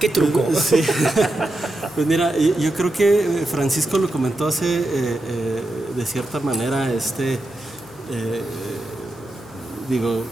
¿Qué truco? pues mira, yo creo que Francisco lo comentó hace, eh, eh, de cierta manera, este, digo,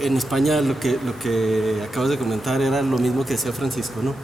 en España lo que, lo que acabas de comentar era lo mismo que decía Francisco, ¿no?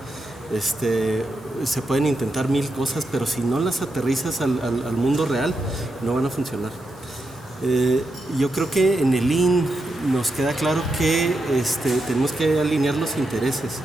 Este, se pueden intentar mil cosas, pero si no las aterrizas al, mundo real, no van a funcionar. Eh, yo creo que en el IN nos queda claro que este, tenemos que alinear los intereses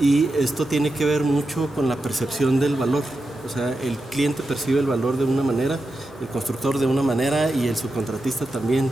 y esto tiene que ver mucho con la percepción del valor. O sea, el cliente percibe el valor de una manera, el constructor de una manera y el subcontratista también.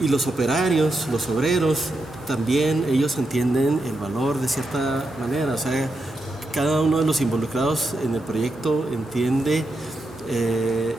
Y los operarios, los obreros, también ellos entienden el valor de cierta manera. O sea, cada uno de los involucrados en el proyecto entiende eh,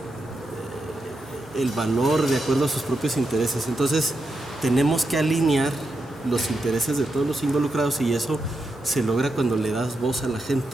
el valor de acuerdo a sus propios intereses. Entonces, tenemos que alinear los intereses de todos los involucrados y eso se logra cuando le das voz a la gente.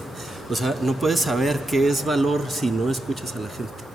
O sea, no puedes saber qué es valor si no escuchas a la gente.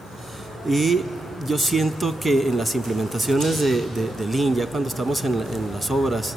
Y yo siento que en las implementaciones de, de, Lean, ya cuando estamos en, las obras,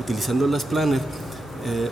utilizando las planners, eh,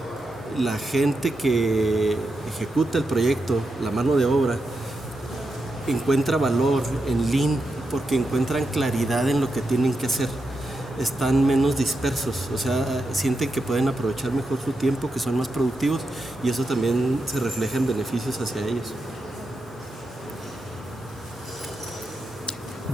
la gente que ejecuta el proyecto, la mano de obra, encuentra valor en Lean porque encuentran claridad en lo que tienen que hacer. Están menos dispersos, o sea, sienten que pueden aprovechar mejor su tiempo, que son más productivos y eso también se refleja en beneficios hacia ellos.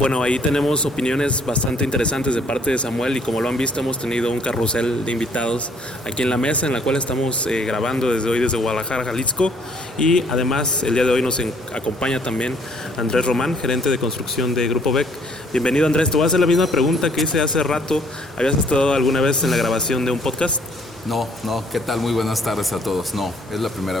Bueno, ahí tenemos opiniones bastante interesantes de parte de Samuel y como lo han visto hemos tenido un carrusel de invitados aquí en la mesa en la cual estamos eh, grabando desde hoy desde Guadalajara, Jalisco y además el día de hoy nos acompaña también Andrés Román, gerente de construcción de Grupo BEC. Bienvenido Andrés, te voy a hacer la misma pregunta que hice hace rato. ¿Habías estado alguna vez en la grabación de un podcast? No, no, ¿qué tal? Muy buenas tardes a todos. No, es la primera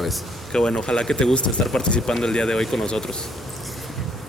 vez. Qué bueno, ojalá que te guste estar participando el día de hoy con nosotros.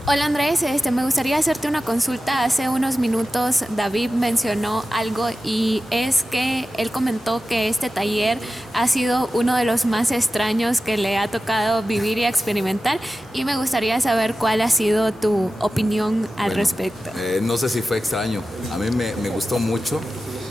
Hola Andrés, este, me gustaría hacerte una consulta. Hace unos minutos David mencionó algo y es que él comentó que este taller ha sido uno de los más extraños que le ha tocado vivir y experimentar y me gustaría saber cuál ha sido tu opinión al respecto. Eh, no sé si fue extraño, a mí me, gustó mucho,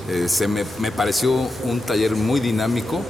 eh, se me, pareció un taller muy dinámico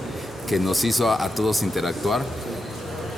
que nos hizo a, a todos interactuar.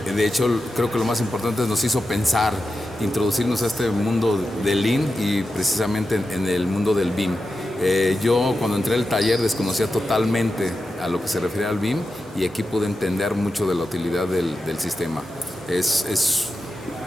De hecho, creo que lo más importante nos hizo pensar introducirnos a este mundo del Lean y precisamente en, el mundo del BIM. Eh, yo cuando entré al taller desconocía totalmente a lo que se refiere al BIM y aquí pude entender mucho de la utilidad del, sistema. Es, es,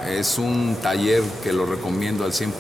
es, un taller que lo recomiendo al 100%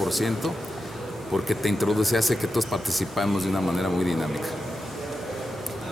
porque te introduce, hace que todos participemos de una manera muy dinámica.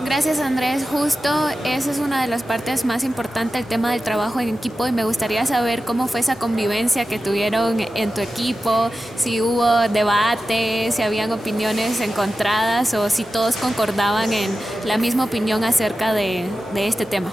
Gracias Andrés, justo esa es una de las partes más importantes, el tema del trabajo en equipo y me gustaría saber cómo fue esa convivencia que tuvieron en tu equipo, si hubo debate, si habían opiniones encontradas o si todos concordaban en la misma opinión acerca de, este tema.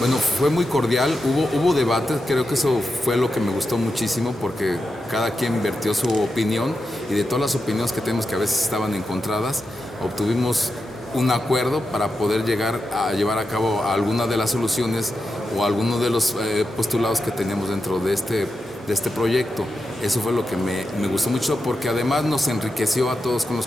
Bueno, fue muy cordial, hubo, hubo debate, creo que eso fue lo que me gustó muchísimo porque cada quien vertió su opinión y de todas las opiniones que tenemos que a veces estaban encontradas, obtuvimos un acuerdo para poder llegar a llevar a cabo alguna de las soluciones o algunos de los eh, postulados que teníamos dentro de este, de este proyecto. Eso fue lo que me, me, gustó mucho porque además nos enriqueció a todos con los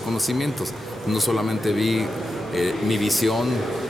conocimientos. No solamente vi eh, mi visión,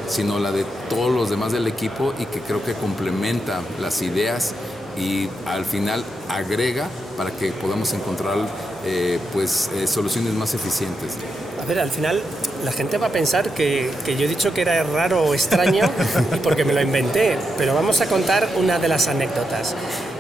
sino la de todos los demás del equipo y que creo que complementa las ideas y al final agrega para que podamos encontrar eh, pues, eh, soluciones más eficientes. A ver, al final la gente va a pensar que, que, yo he dicho que era raro o extraño y porque me lo inventé, pero vamos a contar una de las anécdotas.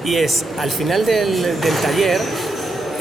Y es, al final del, del taller,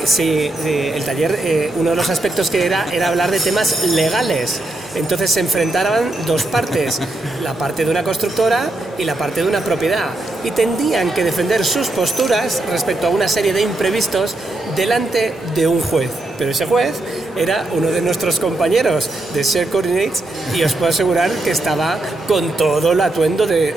sí, el taller, eh, uno de los aspectos que era era hablar de temas legales. Entonces se enfrentaban dos partes, la parte de una constructora y la parte de una propiedad, y tendrían que defender sus posturas respecto a una serie de imprevistos delante de un juez. Pero ese juez era uno de nuestros compañeros de Share Coordinates y os puedo asegurar que estaba con todo el atuendo de,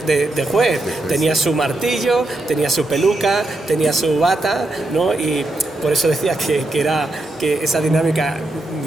de, juez. Tenía su martillo, tenía su peluca, tenía su bata, ¿no? Y por eso decía que, que era que esa dinámica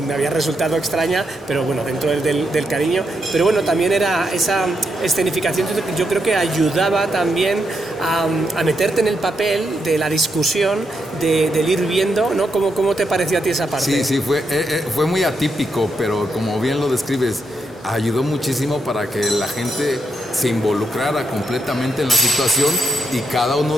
me había resultado extraña, pero bueno, dentro del, del, cariño. Pero bueno, también era esa escenificación, yo creo que ayudaba también a, a meterte en el papel de la discusión, de, del ir viendo, ¿no? ¿Cómo, ¿Cómo te pareció a ti esa parte? Sí, sí, fue, eh, eh, fue muy atípico, pero como bien lo describes, ayudó muchísimo para que la gente se involucrara completamente en la situación y cada uno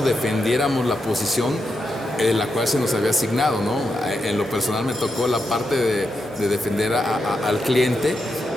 defendiéramos la posición en la cual se nos había asignado, ¿no? En lo personal me tocó la parte de, de defender a, a, al cliente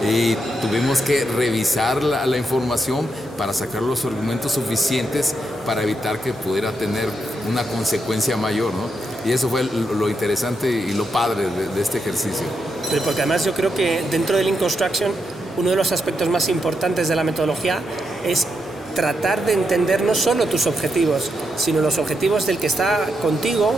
y tuvimos que revisar la, la, información para sacar los argumentos suficientes para evitar que pudiera tener una consecuencia mayor, ¿no? Y eso fue lo interesante y lo padre de, de este ejercicio. Pero porque además yo creo que dentro del Lean Construction uno de los aspectos más importantes de la metodología es tratar de entender no solo tus objetivos, sino los objetivos del que está contigo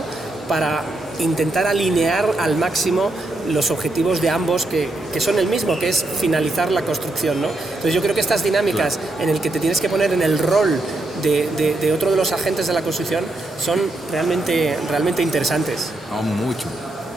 para intentar alinear al máximo los objetivos de ambos que, que, son el mismo, que es finalizar la construcción. ¿no? Entonces yo creo que estas dinámicas en el que te tienes que poner en el rol de, de, de, otro de los agentes de la construcción son realmente, realmente interesantes. No, mucho,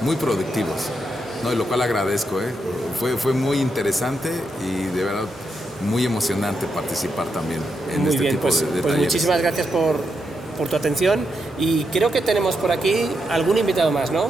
muy productivos. No, y lo cual agradezco. ¿eh? Fue, fue muy interesante y de verdad muy emocionante participar también en muy este bien, tipo pues, de, de pues talleres. muchísimas gracias por, por tu atención y creo que tenemos por aquí algún invitado más, ¿no?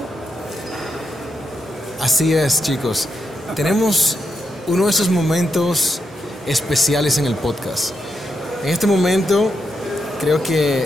Así es, chicos. Tenemos uno de esos momentos especiales en el podcast. En este momento creo que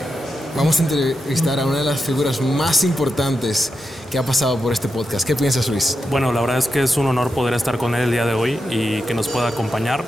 vamos a entrevistar a una de las figuras más importantes que ha pasado por este podcast. ¿Qué piensas, Luis? Bueno, la verdad es que es un honor poder estar con él el día de hoy y que nos pueda acompañar.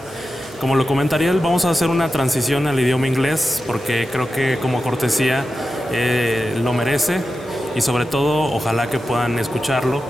Como lo comentaría él, vamos a hacer una transición al idioma inglés porque creo que como cortesía eh, lo merece y sobre todo ojalá que puedan escucharlo,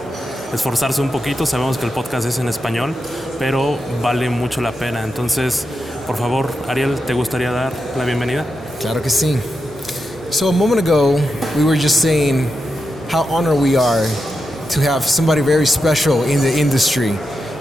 esforzarse un poquito. Sabemos que el podcast es en español, pero vale mucho la pena. Entonces, por favor, Ariel, ¿te gustaría dar la bienvenida? Claro que sí. So a moment ago, we were just saying how honored we are to have somebody very special in the industry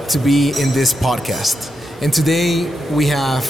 to be in this podcast. And today we have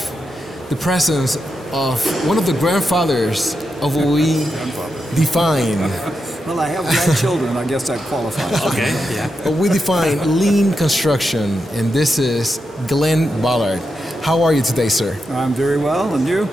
the presence of one of the grandfathers of what we define. well, I have grandchildren, I guess that qualifies. okay, yeah. What we define lean construction, and this is Glenn Ballard. How are you today, sir? I'm very well, and you?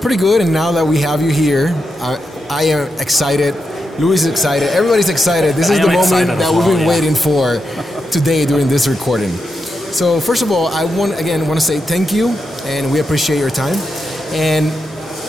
Pretty good, and now that we have you here, I, I am excited. Luis is excited. Everybody's excited. This is the moment that well, we've been yeah. waiting for today during this recording. So first of all, I want again want to say thank you, and we appreciate your time. And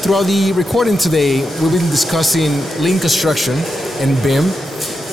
throughout the recording today, we've been discussing lean construction and BIM.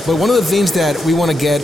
But one of the things that we want to get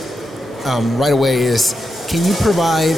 um, right away is, can you provide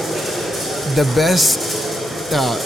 the best uh,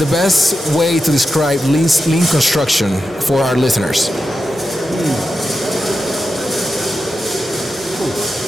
the best way to describe lean, lean construction for our listeners?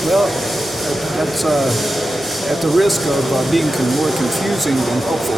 Well, that's uh, at the risk of uh, being more confusing than helpful.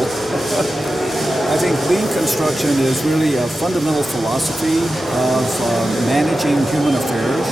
I think lean construction is really a fundamental philosophy of uh, managing human affairs.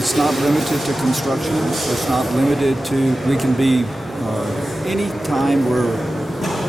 It's not limited to construction. It's not limited to, we can be, uh, any time we're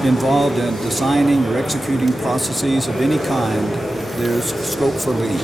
involved in designing or executing processes of any kind, there's scope for lean.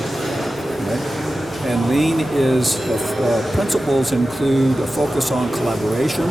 Right? And lean is, uh, principles include a focus on collaboration,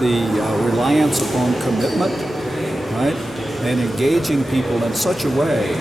the uh, reliance upon commitment, right? And engaging people in such a way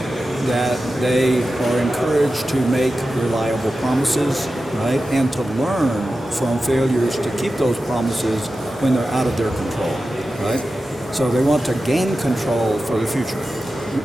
that they are encouraged to make reliable promises, right, and to learn from failures to keep those promises when they're out of their control, right? So they want to gain control for the future.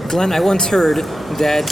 Glenn, I once heard that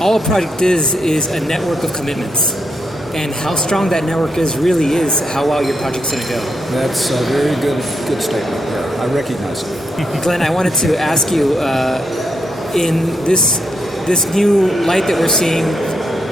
all a project is is a network of commitments. And how strong that network is really is how well your project's going to go. That's a very good good statement. Yeah, I recognize it. Glenn, I wanted to ask you uh, in this this new light that we're seeing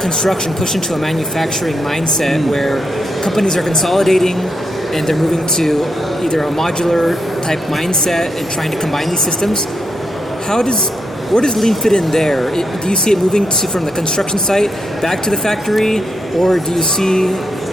construction push into a manufacturing mindset Hmm. where companies are consolidating and they're moving to either a modular type mindset and trying to combine these systems. How does where does lean fit in there? It- do you see it moving to from the construction site back to the factory, or do you see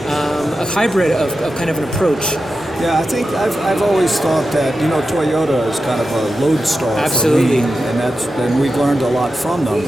um, a hybrid of, of kind of an approach? Yeah, I think I've, I've always thought that you know Toyota is kind of a lodestar Absolutely. for lean, and that's and we've learned a lot from them.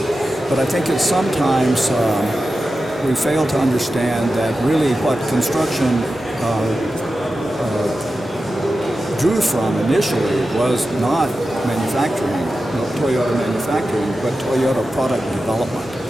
But I think it's sometimes um, we fail to understand that really what construction uh, uh, drew from initially was not manufacturing, not Toyota manufacturing, but Toyota product development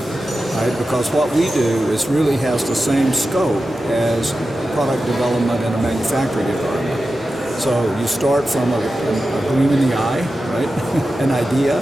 right? Because what we do is really has the same scope as product development in a manufacturing environment. So you start from a, a, gleam in the eye, right? An idea.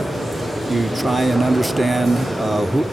You try and understand uh, who,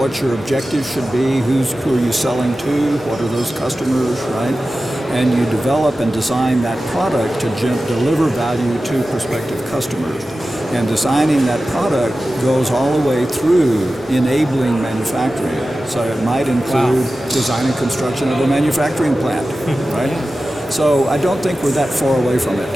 what your objective should be, who's, who are you selling to, what are those customers, right? And you develop and design that product to deliver value to prospective customers. And designing that product goes all the way through enabling manufacturing. So it might include design and construction of a manufacturing plant, right? So I don't think we're that far away from it,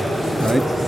right?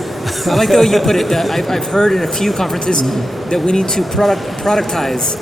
I like the way you put it. That I've, I've heard in a few conferences mm-hmm. that we need to product productize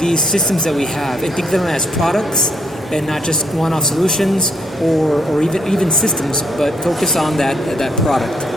these systems that we have and think of them as products and not just one-off solutions or, or even even systems, but focus on that that product.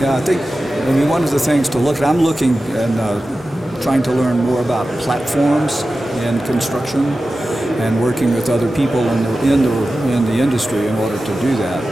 Yeah, I think, I mean, one of the things to look at, I'm looking and uh, trying to learn more about platforms in construction and working with other people in the, in the, in the industry in order to do that.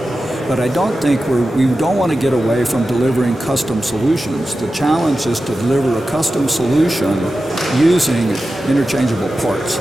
But I don't think we're, we don't want to get away from delivering custom solutions. The challenge is to deliver a custom solution using interchangeable parts.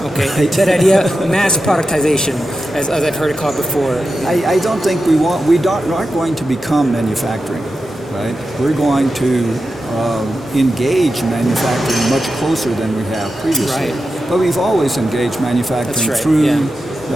Okay, that idea, mass productization, as, as I've heard it called before. I, I don't think we want we don't, aren't going to become manufacturing, right? We're going to um, engage manufacturing much closer than we have previously. Right. But we've always engaged manufacturing right, through yeah.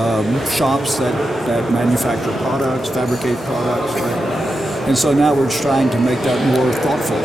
um, shops that, that manufacture products, fabricate products, right? And so now we're trying to make that more thoughtful.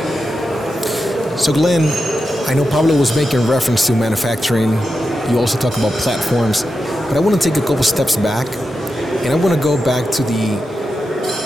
So, Glenn, I know Pablo was making reference to manufacturing. You also talk about platforms, but I want to take a couple steps back, and I want to go back to the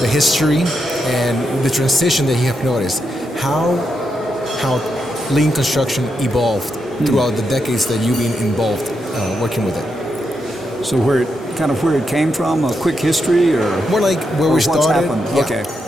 the history and the transition that you have noticed. How how lean construction evolved throughout the decades that you've been involved uh, working with it. So where it kind of where it came from, a quick history, or more like where or we what's started? happened? Yeah. Okay.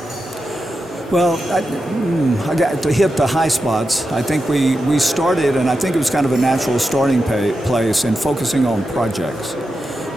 Well, I, mm, I got to hit the high spots. I think we, we started, and I think it was kind of a natural starting pa- place in focusing on projects.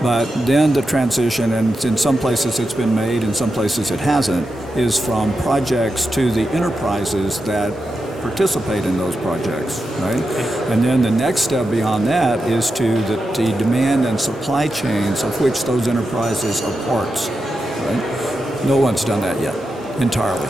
But then the transition, and in some places it's been made, in some places it hasn't, is from projects to the enterprises that participate in those projects, right? And then the next step beyond that is to the, the demand and supply chains of which those enterprises are parts, right? No one's done that yet entirely.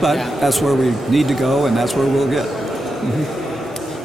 but that's where we need to go, and that's where we'll get.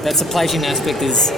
That supply chain aspect is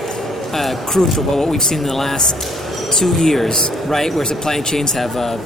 uh, crucial. But what we've seen in the last two years, right, where supply chains have uh,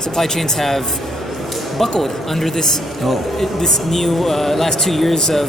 supply chains have buckled under this this new uh, last two years of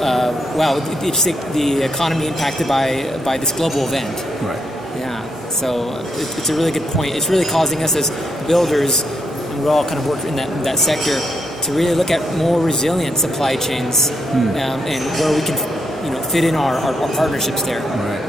uh, wow, it's the, the economy impacted by by this global event. Right. Yeah. So it, it's a really good point. It's really causing us as builders, and we're all kind of working in that in that sector, to really look at more resilient supply chains Hmm. um, and where we can, you know, fit in our, our, our partnerships there. Right.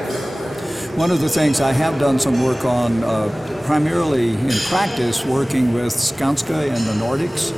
One of the things I have done some work on, uh, primarily in practice, working with Skanska in the Nordics,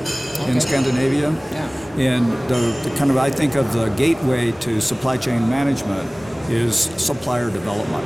in Scandinavia. Yeah. And the, the kind of, I think of the gateway to supply chain management is supplier development.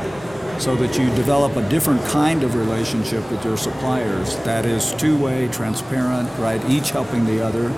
So that you develop a different kind of relationship with your suppliers that is two way, transparent, right? Each helping the other.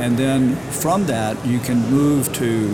And then from that, you can move to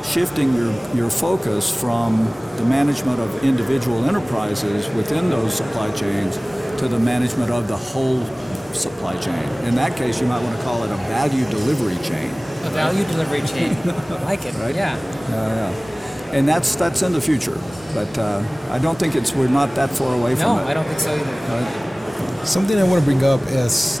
shifting your, your focus from the management of individual enterprises within those supply chains to the management of the whole supply chain. In that case, you might want to call it a value delivery chain. A value delivery chain. I like it. Right? Yeah. Yeah, yeah. And that's that's in the future, but uh, I don't think it's we're not that far away from No, it. I don't think so either. Something I want to bring up is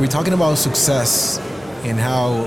we're talking about success and how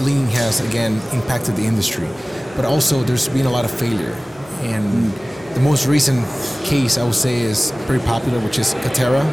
lean has again impacted the industry, but also there's been a lot of failure. And the most recent case I would say is pretty popular, which is Katera.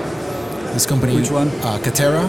This company, Which one? Uh, Katera.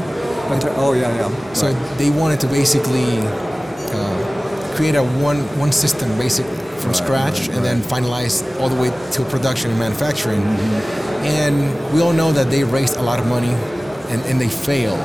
Oh yeah, yeah. So Right. they wanted to basically uh, create a one one system, basically from Right, scratch, right, and then finalize all the way to production and manufacturing. Mm-hmm. And we all know that they raised a lot of money, and, and they failed.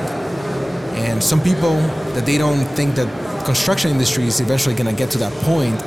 And some people that they don't think that construction industry is eventually going to get to that point.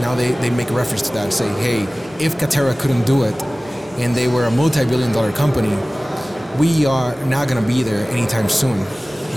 Now they, they make reference to that, and say, hey, if Katera couldn't do it, and they were a multi-billion dollar company, we are not going to be there anytime soon.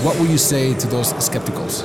What will you say to those skepticals?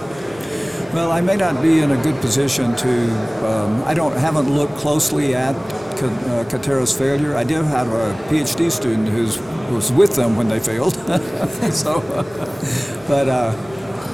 Well, I may not be in a good position to. Um, I don't haven't looked closely at uh, Katera's failure. I did have a PhD student who's was with them when they failed. so, but uh,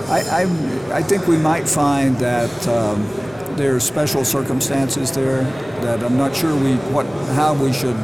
I, I I think we might find that um, there are special circumstances there that I'm not sure we what how we should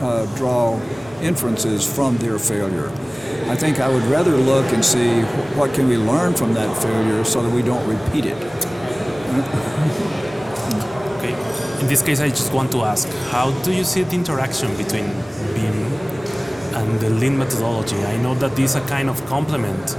uh, draw inferences from their failure. I think I would rather look and see what can we learn from that failure so that we don't repeat it. Okay. In this case, I just want to ask, how do you see the interaction between BIM and the lean methodology? I know that these are kind of complement.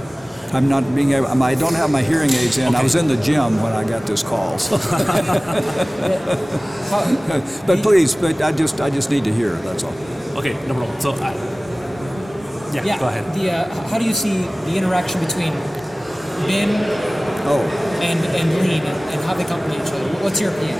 I'm not being able, I don't have my hearing aids in. I was in the gym when I got this call. so- but please, but I just, I just need to hear, that's all. Okay, no problem. So, uh, yeah, yeah go ahead. The, uh, how do you see the interaction between BIM Oh. and, and lean and, and how they complement each other? What's your opinion?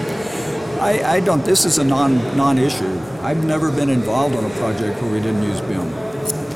I, I don't, this is a non, non-issue. I've never been involved on a project where we didn't use BIM.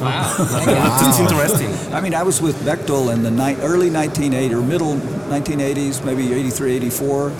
Wow. That's interesting. I mean, I was with Bechtel in the ni- early 1980s or middle 1980s, maybe 83, 84,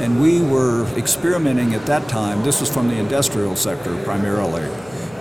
and we were experimenting at that time. This was from the industrial sector primarily,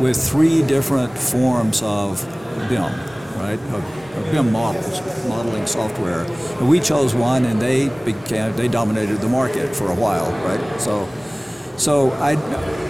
with three different forms of BIM, right? Of, of BIM models, modeling software. And we chose one, and they became they dominated the market for a while, right? So. So I,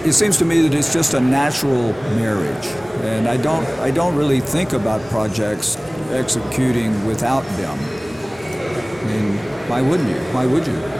it seems to me that it's just a natural marriage, and I don't, I don't really think about projects executing without BIM. I mean, why wouldn't you? Why would you?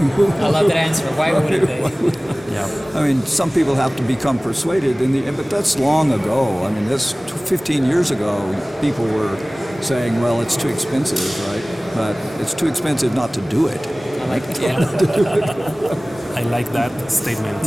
I love that answer. Why wouldn't they? Yeah. I mean, some people have to become persuaded, in the, but that's long ago. I mean, that's 15 years ago. People were saying, "Well, it's too expensive, right?" But it's too expensive not to do it. I like that. Yeah. I like that statement.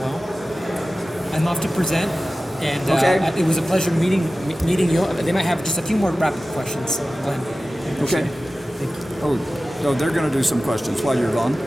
Well, I'm off to present, and uh, Okay. it was a pleasure meeting meeting you. They might have just a few more rapid questions, Glenn. Okay. Thank you. Oh, no, they're going to do some questions while you're gone.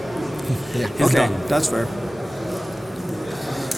Yeah. Okay, that's fair.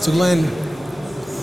So, Glenn,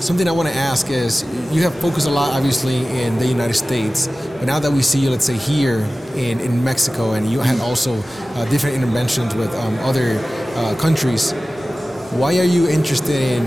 something I want to ask is you have focused a lot, obviously, in the United States, but now that we see you, let's say, here in, in Mexico, and you had also uh, different interventions with um, other uh, countries, why are you interested in,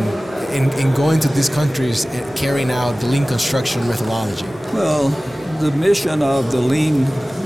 in, in going to these countries and carrying out the lean construction methodology? Well, the mission of the Lean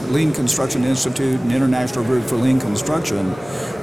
Lean Construction Institute and International Group for Lean Construction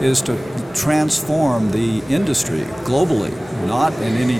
is to transform the industry globally, not in any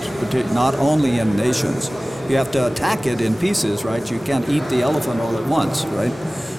not only in nations. You have to attack it in pieces, right? You can't eat the elephant all at once, right?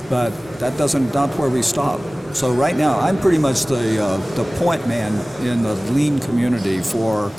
But that doesn't not where we stop. So right now, I'm pretty much the uh, the point man in the lean community for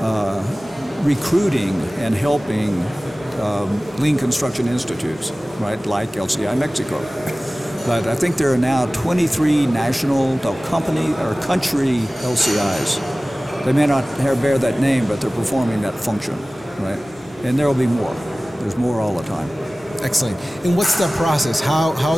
uh, recruiting and helping um, lean construction institutes, right, like LCI Mexico. But I think there are now 23 national no, company or country LCIs. They may not bear that name, but they're performing that function, right? And there will be more. There's more all the time. Excellent. And what's the process? How, how,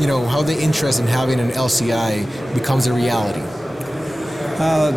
you know, how the interest in having an LCI becomes a reality? Uh,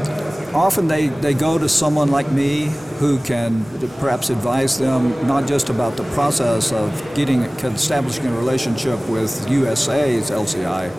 often they, they go to someone like me who can perhaps advise them not just about the process of getting establishing a relationship with USA's LCI,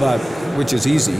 but which is easy,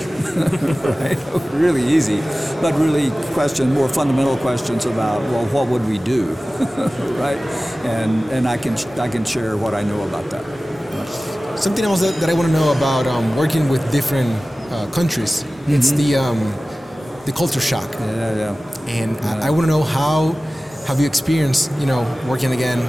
right? really easy, but really question more fundamental questions about well, what would we do, right? And and I can I can share what I know about that. Something else that, that I want to know about um, working with different uh, countries. It's the um, the culture shock. Yeah, yeah. And I, I want to know how have you experienced, you know, working again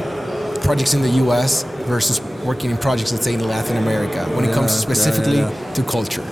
projects in the U.S. versus working in projects, let's say, in Latin America, when it comes specifically yeah, yeah. to culture.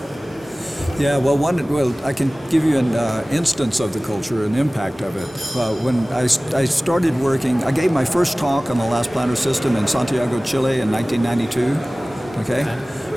Yeah, well, one, well, I can give you an uh, instance of the culture and impact of it. Uh, when I, I started working, I gave my first talk on the last planner system in Santiago, Chile in 1992. Okay?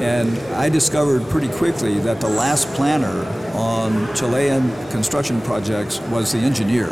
And I discovered pretty quickly that the last planner on Chilean construction projects was the engineer,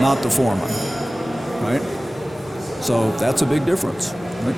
not the foreman. Right? So that's a big difference. Right?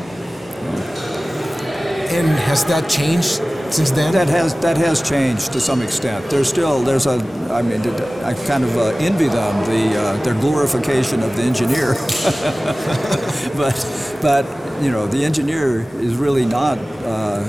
And has that changed since then? That has that has changed to some extent. There's still there's a I mean I kind of uh, envy them the uh, their glorification of the engineer, but but you know the engineer is really not. Uh,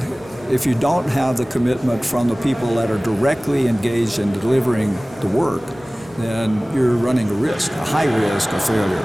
if you don't have the commitment from the people that are directly engaged in delivering the work, then you're running a risk, a high risk of failure.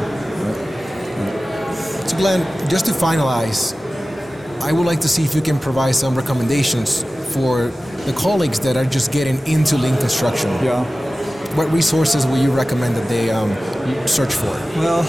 So, Glenn, just to finalize, I would like to see if you can provide some recommendations for the colleagues that are just getting into lean construction. Yeah. What resources will you recommend that they um, search for? Well,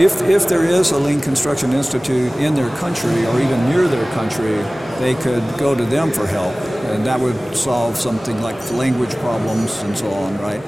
if, if there is a Lean Construction Institute in their country or even near their country, they could go to them for help. And that would solve something like language problems and so on, right?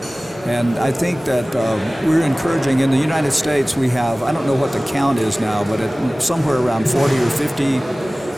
And I think that uh, we're encouraging, in the United States, we have, I don't know what the count is now, but it, somewhere around 40 or 50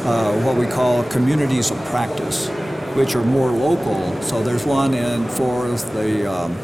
uh, what we call communities of practice, which are more local. So there's one in for the um,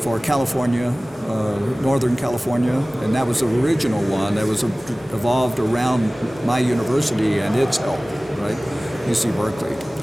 for California, uh, Northern California, and that was the original one that was evolved around my university and its help, right, UC Berkeley.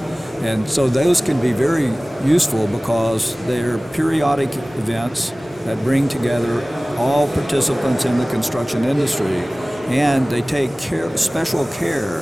And so those can be very useful because they're periodic events that bring together all participants in the construction industry, and they take care, special care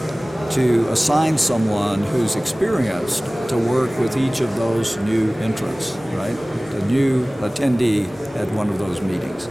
to assign someone who's experienced to work with each of those new entrants, right? The new attendee at one of those meetings.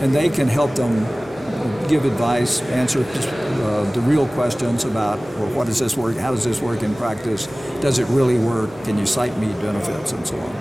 And they can help them give advice, answer uh, the real questions about well, what does this work, how does this work in practice, does it really work, can you cite me benefits, and so on.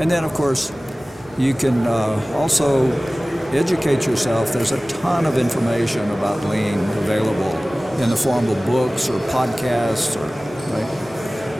And then, of course, you can uh, also educate yourself. There's a ton of information about lean available in the form of books or podcasts or right,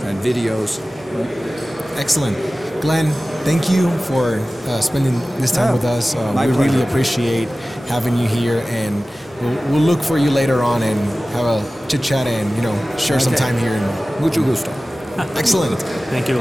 and videos. Right? Excellent. Glenn, thank you for uh, spending this time Yeah, with us. Uh, we really pleasure. appreciate having you here, and we'll, we'll look for you later on and have a chit chat and you know share some time here. In... Mucho gusto. Excellent. Thank you.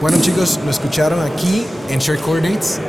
Bueno chicos, lo escucharon aquí en Shared Coordinates.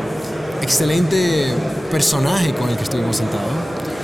Excelente personaje con el que estuvimos sentados.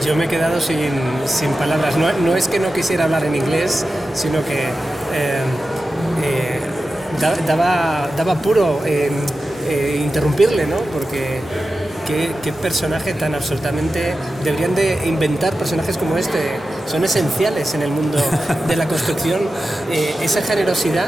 Yo me he quedado sin, sin palabras. No, no es que no quisiera hablar en inglés, sino que eh, eh, daba, daba puro eh, eh, interrumpirle, ¿no? Porque qué, qué personaje tan absolutamente... Deberían de inventar personajes como este. Son esenciales en el mundo de la construcción. Eh, esa generosidad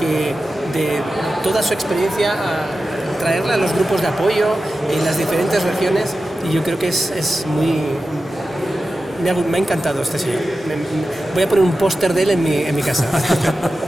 que de toda su experiencia a traerla a los grupos de apoyo en las diferentes regiones y yo creo que es, es muy... Me ha, me ha encantado este señor. Voy a poner un póster de él en mi, en mi casa.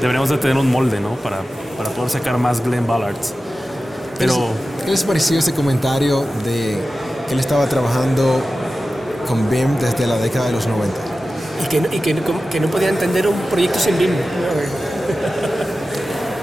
Deberíamos de tener un molde, ¿no? Para, para poder sacar más Glenn Ballards. Pero ¿Qué les pareció ese comentario de que él estaba trabajando con BIM desde la década de los 90? y que, no- y que, no- que no podía entender un proyecto sin BIM.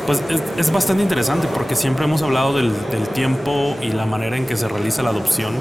Pues es, es bastante interesante porque siempre hemos hablado del, del tiempo y la manera en que se realiza la adopción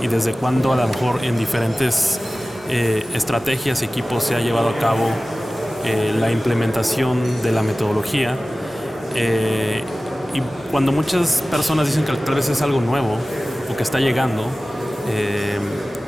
y desde cuándo a lo mejor en diferentes eh, estrategias y equipos se ha llevado a cabo eh, la implementación de la metodología. Eh, y cuando muchas personas dicen que tal vez es algo nuevo o que está llegando, eh,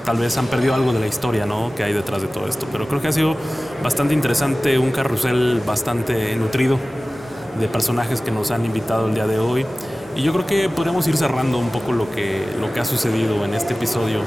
tal vez han perdido algo de la historia ¿no? que hay detrás de todo esto. Pero creo que ha sido bastante interesante, un carrusel bastante nutrido de personajes que nos han invitado el día de hoy. Y yo creo que podríamos ir cerrando un poco lo que, lo que ha sucedido en este episodio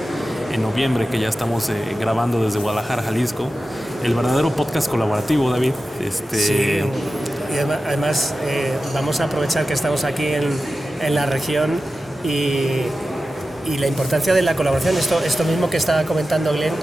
en noviembre, que ya estamos eh, grabando desde Guadalajara, Jalisco. El verdadero podcast colaborativo, David. Este... Sí, y además eh, vamos a aprovechar que estamos aquí en, en la región y, y, la importancia de la colaboración, esto, esto mismo que estaba comentando Glenn,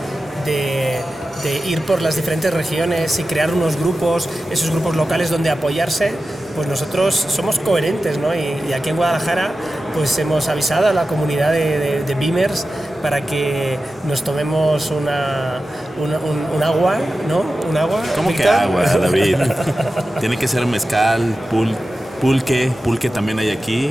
de, de ir por las diferentes regiones y crear unos grupos, esos grupos locales donde apoyarse pues nosotros somos coherentes, ¿no? Y, aquí en Guadalajara, pues hemos avisado a la comunidad de, de, Beamers para que nos tomemos una, un, agua, ¿no? Un agua. ¿Cómo que agua, David? Tiene que ser mezcal, pul, pulque, pulque también hay aquí,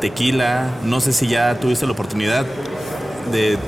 tequila. No sé si ya tuviste la oportunidad de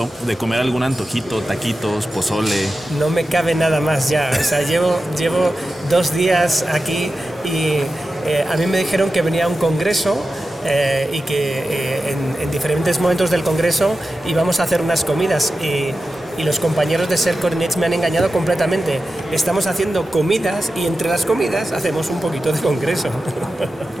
de comer algún antojito, taquitos, pozole. No me cabe nada más ya. O sea, llevo, llevo dos días aquí y eh, a mí me dijeron que venía un congreso eh, y que eh, en, diferentes momentos del congreso íbamos a hacer unas comidas y, y los compañeros de Ser Coordinates me han engañado completamente. Estamos haciendo comidas y entre las comidas hacemos un poquito de congreso.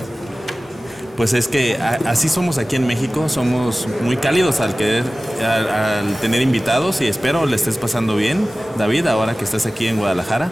pues es que así somos aquí en México, somos muy cálidos al querer, al, tener invitados y espero le estés pasando bien, David, ahora que estás aquí en Guadalajara.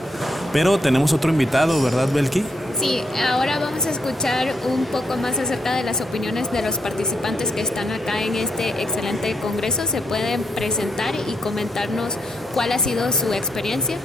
Pero tenemos otro invitado, ¿verdad, Belki? Sí, ahora vamos a escuchar un poco más acerca de las opiniones de los participantes que están acá en este excelente congreso. Se pueden presentar y comentarnos cuál ha sido su experiencia.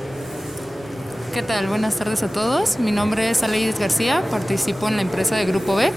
¿Qué tal? Buenas tardes a todos. Mi nombre es Aleidis García, participo en la empresa de Grupo BEC.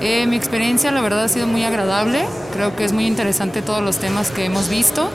Eh, mi experiencia la verdad ha sido muy agradable, creo que es muy interesante todos los temas que hemos visto.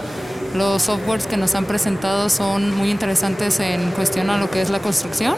Los softwares que nos han presentado son muy interesantes en cuestión a lo que es la construcción.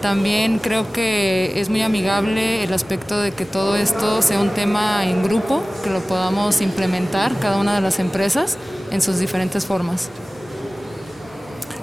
También creo que es muy amigable el aspecto de que todo esto sea un tema en grupo, que lo podamos implementar cada una de las empresas en sus diferentes formas.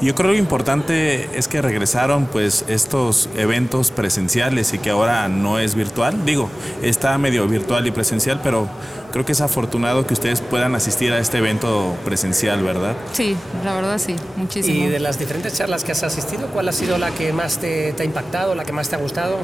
Yo creo que lo importante es que regresaron pues estos eventos presenciales y que ahora no es virtual. Digo, está medio virtual y presencial, pero creo que es afortunado que ustedes puedan asistir a este evento presencial, ¿verdad? Sí, la verdad sí, muchísimo. Y de las diferentes charlas que has asistido, ¿cuál ha sido la que más te, ha impactado, la que más te ha gustado?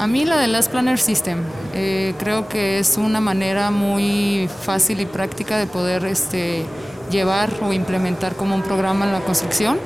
A mí la de Last Planner System. Eh, creo que es una manera muy fácil y práctica de poder este, llevar o implementar como un programa en la construcción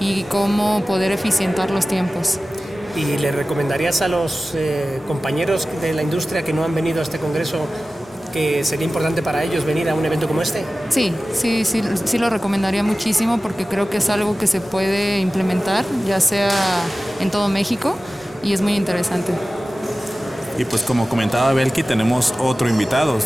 y cómo poder eficientar los tiempos. ¿Y le recomendarías a los eh, compañeros de la industria que no han venido a este congreso que sería importante para ellos venir a un evento como este? Sí, sí, sí, sí lo recomendaría muchísimo porque creo que es algo que se puede implementar, ya sea en todo México, y es muy interesante. Y pues como comentaba Belki, tenemos otro invitado.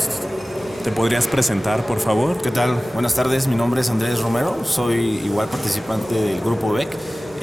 ¿Te podrías presentar, por favor? ¿Qué tal? Buenas tardes, mi nombre es Andrés Romero, soy igual participante del grupo BEC.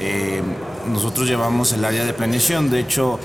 Eh, nosotros llevamos el área de planeación, de hecho,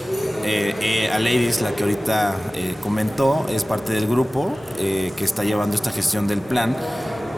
eh, eh, a Ladies, la que ahorita comentó, es parte del grupo que está llevando esta gestión del plan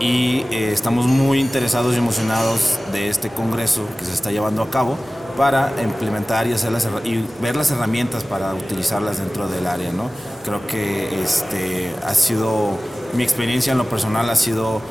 y estamos muy interesados y emocionados de este congreso que se está llevando a cabo para implementar y, hacer y ver las herramientas para utilizarlas dentro del área. ¿no? Creo que este, ha sido, mi experiencia en lo personal ha sido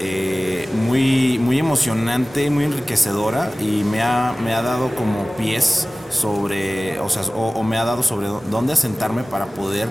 eh, muy, muy emocionante, muy enriquecedora y me ha, me ha dado como pies sobre, o, sea, o, me ha dado sobre dónde asentarme para poder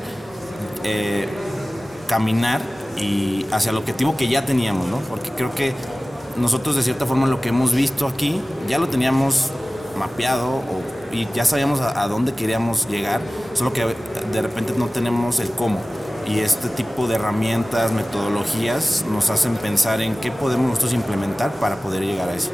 eh, caminar y hacia el objetivo que ya teníamos, ¿no? Porque creo que nosotros de cierta forma lo que hemos visto aquí ya lo teníamos mapeado y ya sabíamos a, dónde queríamos llegar, solo que de repente no tenemos el cómo. Y este tipo de herramientas, metodologías nos hacen pensar en qué podemos nosotros implementar para poder llegar a eso.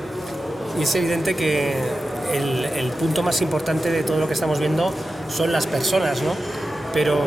Y es evidente que el, el punto más importante de todo lo que estamos viendo son las personas, ¿no? Pero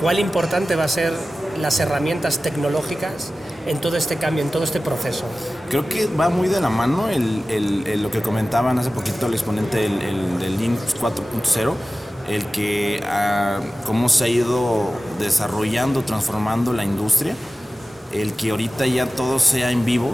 ¿cuál importante va a ser las herramientas tecnológicas en todo este cambio, en todo este proceso? Creo que va muy de la mano el, lo que comentaban hace poquito el exponente del, del Linux 4.0, el que ah, cómo se ha ido desarrollando, transformando la industria, el que ahorita ya todo sea en vivo,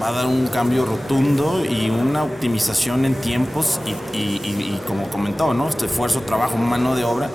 va a dar un cambio rotundo y una optimización en tiempos y, como comentó, ¿no? este esfuerzo, trabajo, mano de obra,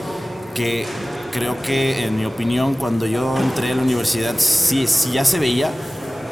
que creo que en mi opinión cuando yo entré a la universidad sí, sí ya se veía,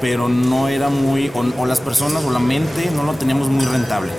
pero no era muy, o, las personas o la mente no lo teníamos muy rentable.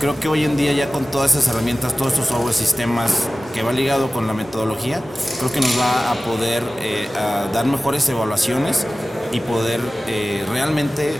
creo que hoy en día ya con todas esas herramientas, todos estos software sistemas que va ligado con la metodología, creo que nos va a poder eh, a dar mejores evaluaciones y poder eh, realmente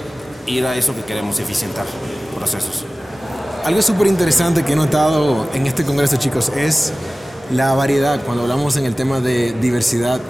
ir a eso que queremos, eficientar procesos. Algo súper interesante que he notado en este congreso, chicos, es la variedad. Cuando hablamos en el tema de diversidad,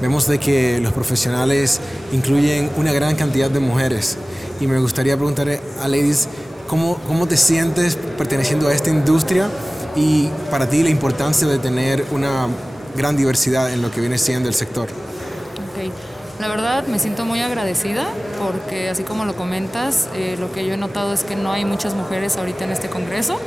vemos de que los profesionales incluyen una gran cantidad de mujeres. Y me gustaría preguntarle a Ladies, ¿cómo, cómo te sientes perteneciendo a esta industria y para ti la importancia de tener una gran diversidad en lo que viene siendo el sector? Ok. La verdad me siento muy agradecida porque así como lo comentas, eh, lo que yo he notado es que no hay muchas mujeres ahorita en este Congreso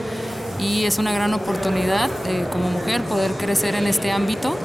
y es una gran oportunidad eh, como mujer poder crecer en este ámbito,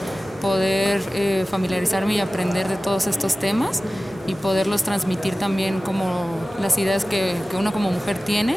poder eh, familiarizarme y aprender de todos estos temas y poderlos transmitir también como las ideas que, que uno como mujer tiene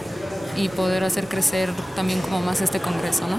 y poder hacer crecer también como más este Congreso, ¿no?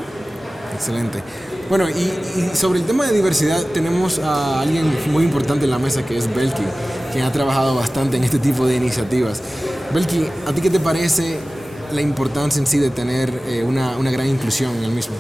Excelente. Bueno, y, sobre el tema de diversidad tenemos a alguien muy importante en la mesa que es Belki, quien ha trabajado bastante en este tipo de iniciativas. Belki, ¿a ti qué te parece la importancia en sí de tener eh, una, una gran inclusión en el mismo?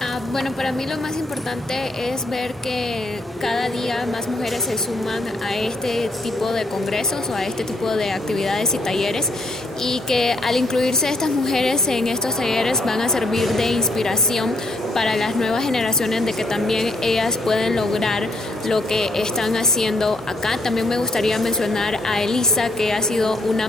Ah, bueno, para mí lo más importante es ver que cada día más mujeres se suman a este tipo de congresos o a este tipo de actividades y talleres y que al incluirse estas mujeres en estos talleres van a servir de inspiración para las nuevas generaciones de que también ellas pueden lograr lo que están haciendo acá. También me gustaría mencionar a Elisa, que ha sido una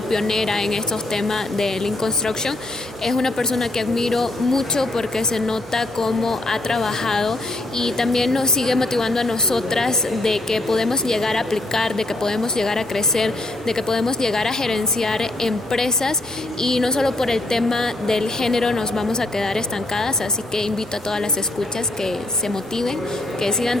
pionera en estos temas de Lean Construction. Es una persona que admiro mucho porque se nota cómo ha trabajado y también nos sigue motivando a nosotras de que podemos llegar a aplicar, de que podemos llegar a crecer, de que podemos llegar a gerenciar empresas y no solo por el tema del género nos vamos a quedar estancadas, así que invito a todas las escuchas que se motiven, que sigan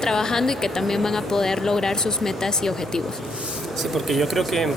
trabajando y que también van a poder lograr sus metas y objetivos. Sí, porque yo creo que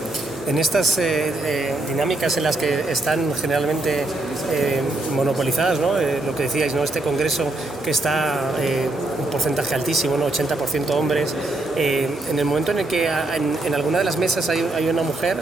en estas eh, eh, dinámicas en las que están generalmente eh, monopolizadas, ¿no? Eh, lo que decíais, ¿no? este congreso que está eh, un porcentaje altísimo, ¿no? 80% hombres, en el momento en el que en, en, alguna de las mesas hay, hay una mujer,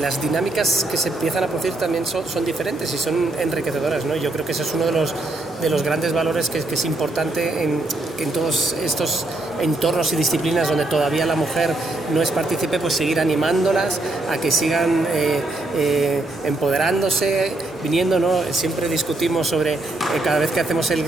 las dinámicas que se empiezan a producir también son, diferentes y son enriquecedoras. ¿no? Yo creo que ese es uno de los, de los grandes valores que, que es importante en, en, todos estos entornos y disciplinas donde todavía la mujer no es partícipe, pues seguir animándolas a que sigan eh, eh, empoderándose, viniendo. ¿no? Siempre discutimos sobre, eh, cada vez que hacemos el,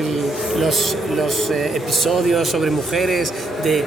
los, los episodios sobre mujeres, de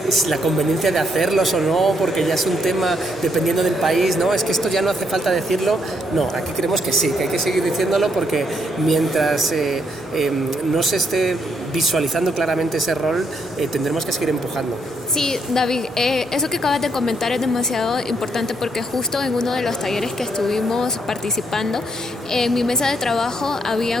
la conveniencia de hacerlos o no, porque ya es un tema dependiendo del país, ¿no? Es que esto ya no hace falta decirlo. No, aquí creemos que sí, que hay que seguir diciéndolo porque mientras eh, eh, no se esté visualizando claramente ese rol, eh, tendremos que seguir empujando. Sí, David, eh, eso que acabas de comentar es demasiado importante porque justo en uno de los talleres que estuvimos participando, en mi mesa de trabajo había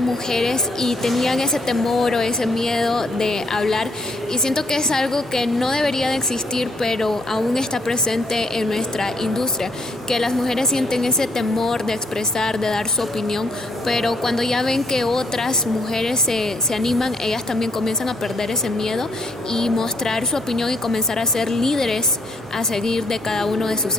mujeres y tenían ese temor o ese miedo de hablar y siento que es algo que no debería de existir, pero aún está presente en nuestra industria, que las mujeres sienten ese temor de expresar, de dar su opinión, pero cuando ya ven que otras mujeres se, se animan, ellas también comienzan a perder ese miedo y mostrar su opinión y comenzar a ser líderes a seguir de cada uno de sus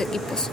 equipos.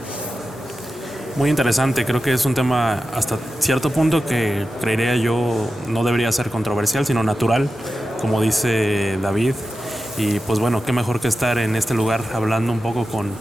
Muy interesante, creo que es un tema hasta cierto punto que creería yo no debería ser controversial, sino natural, como dice David. Y pues bueno, qué mejor que estar en este lugar hablando un poco con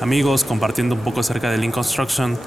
amigos, compartiendo un poco acerca de Lean Construction,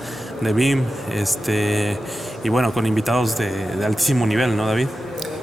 de BIM, este, y bueno, con invitados de, altísimo nivel, ¿no, David?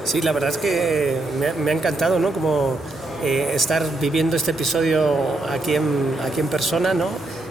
Sí, la verdad es que me, me ha encantado, ¿no? Como eh, estar viviendo este episodio aquí en, aquí en persona, ¿no?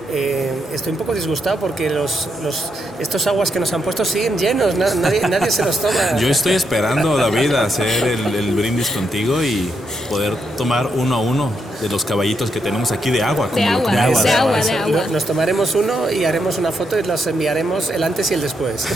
Eh, estoy un poco disgustado porque los, los, estos aguas que nos han puesto siguen llenos, nadie, nadie se los toma. Yo estoy esperando, David, a hacer el, el, brindis contigo y poder tomar uno a uno de los caballitos que tenemos aquí de agua. De agua, de agua, de agua, de agua. Nos tomaremos uno y haremos una foto y los enviaremos el antes y el después.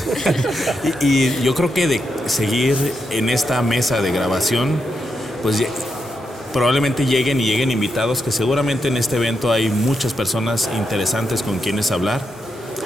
y, y yo creo que de seguir en esta mesa de grabación, pues probablemente lleguen y lleguen invitados, que seguramente en este evento hay muchas personas interesantes con quienes hablar,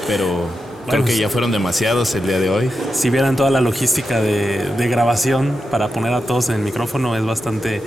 pero Creo que ya fueron demasiados el día de hoy. Si vieran toda la logística de, de, grabación para poner a todos en el micrófono es bastante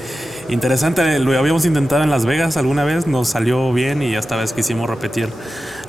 interesante. Lo habíamos intentado en Las Vegas alguna vez, nos salió bien y esta vez quisimos repetir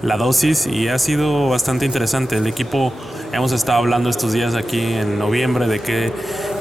la dosis y ha sido bastante interesante. El equipo, hemos estado hablando estos días aquí en noviembre de qué,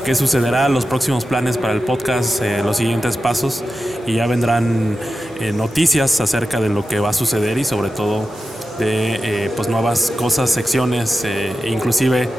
qué sucederá, los próximos planes para el podcast, eh, los siguientes pasos y ya vendrán eh, noticias acerca de lo que va a suceder y sobre todo de eh, pues nuevas cosas, secciones, eh, inclusive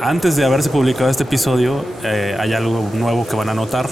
antes de haberse publicado este episodio eh, hay algo nuevo que van a notar.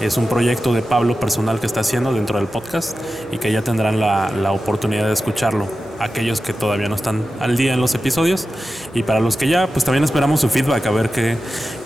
Es un proyecto de Pablo personal que está haciendo dentro del podcast y que ya tendrán la, la oportunidad de escucharlo. Aquellos que todavía no están al día en los episodios y para los que ya, pues también esperamos su feedback, a ver qué,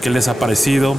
qué les ha parecido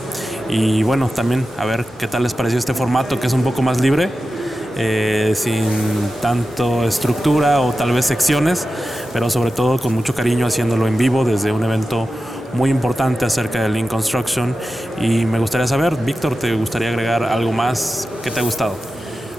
y bueno, también a ver qué tal les pareció este formato que es un poco más libre eh, sin tanto estructura o tal vez secciones, pero sobre todo con mucho cariño haciéndolo en vivo desde un evento muy importante acerca de Lean Construction. Y me gustaría saber, Víctor, ¿te gustaría agregar algo más? ¿Qué te ha gustado?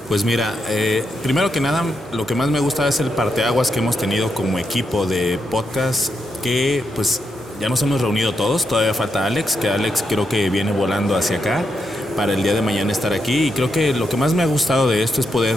Pues mira, eh, primero que nada, lo que más me gusta es el parteaguas que hemos tenido como equipo de podcast, que pues ya nos hemos reunido todos, todavía falta Alex, que Alex creo que viene volando hacia acá para el día de mañana estar aquí. Y creo que lo que más me ha gustado de esto es poder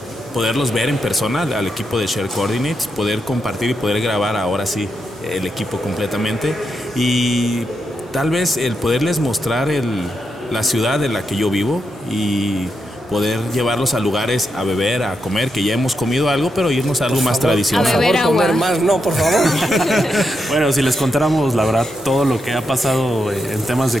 poderlos ver en persona al equipo de Share Coordinates, poder compartir y poder grabar ahora sí el equipo completamente y tal vez el poderles mostrar el, la ciudad en la que yo vivo y poder llevarlos a lugares a beber, a comer, que ya hemos comido algo, pero irnos a algo Por más favor, tradicional. Por favor, comer más, no, por favor. Bueno, si les contáramos la verdad todo lo que ha pasado eh, en temas de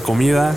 comida,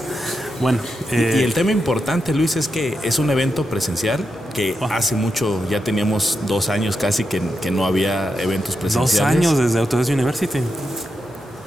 bueno. eh, Y el tema importante, Luis, es que es un evento presencial que hace mucho, ya teníamos dos años casi que, que no había eventos dos presenciales. años desde Autodesk University.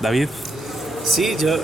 David. Sí, yo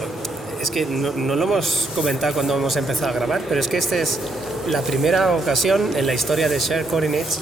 es que no, no lo hemos comentado cuando hemos empezado a grabar, pero es que esta es la primera ocasión en la historia de Share Coordinates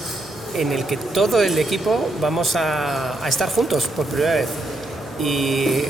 en el que todo el equipo vamos a, a estar juntos por primera vez. Y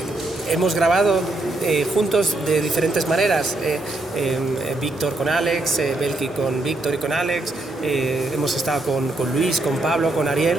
hemos grabado eh, juntos de diferentes maneras. Eh, eh, Víctor con Alex, Belki con Víctor y con Alex, hemos estado con, con Luis, con Pablo, con Ariel,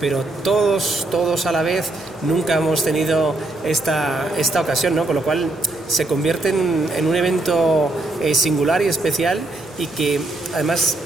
pero todos, todos a la vez nunca hemos tenido esta, esta ocasión, ¿no? con lo cual se convierte en, un evento singular y especial y que además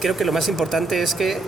creo que lo más importante es que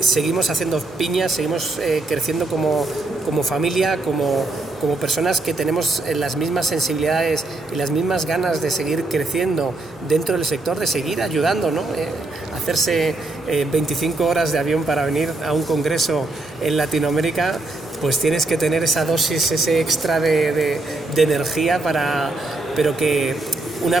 seguimos haciendo piñas, seguimos creciendo como, como familia, como, como personas que tenemos eh, las mismas sensibilidades y las mismas ganas de seguir creciendo dentro del sector, de seguir ayudando, ¿no? Eh, hacerse eh, 25 horas de avión para venir a un congreso en Latinoamérica, pues tienes que tener esa dosis, ese extra de- de energía para, pero que una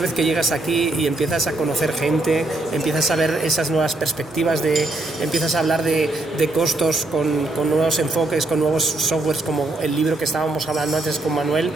vez que llegas aquí y empiezas a conocer gente, empiezas a ver esas nuevas perspectivas, de, empiezas a hablar de, de costos con, con nuevos enfoques, con nuevos softwares como el libro que estábamos hablando antes con Manuel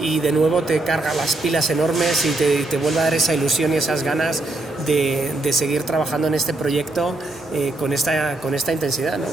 y de nuevo te carga las pilas enormes y te, te vuelve a dar esa ilusión y esas ganas de, de seguir trabajando en este proyecto eh, con, esta, con esta intensidad. ¿no?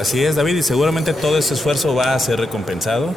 Así es, David, y seguramente todo ese esfuerzo va a ser recompensado.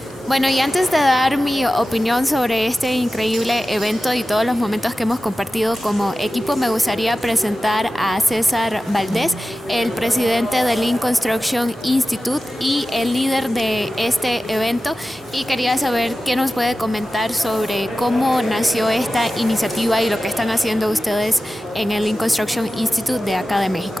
Bueno, y antes de dar mi opinión sobre este increíble evento y todos los momentos que hemos compartido como equipo, me gustaría presentar a César Valdés, el presidente del Lean Construction Institute y el líder de este evento. Y quería saber qué nos puede comentar sobre cómo nació esta iniciativa y lo que están haciendo ustedes en el Lean Construction Institute de acá de México.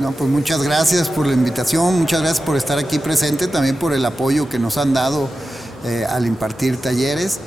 No, pues muchas gracias por la invitación, muchas gracias por estar aquí presente, también por el apoyo que nos han dado eh, al impartir talleres.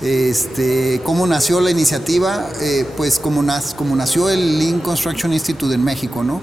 Este, ¿Cómo nació la iniciativa? Eh, pues como, nas- como nació el Lean Construction Institute en México, ¿no?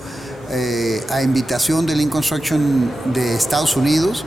Eh, a invitación del Lean Construction de Estados Unidos.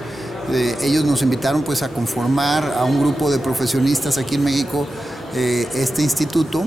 Ellos nos invitaron pues a conformar a un grupo de profesionistas aquí en México este instituto.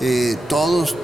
Eh, todos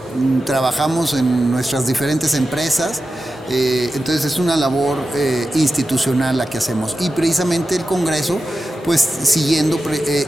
trabajamos en nuestras diferentes empresas, eh, entonces es una labor eh, institucional la que hacemos. Y precisamente el Congreso, pues siguiendo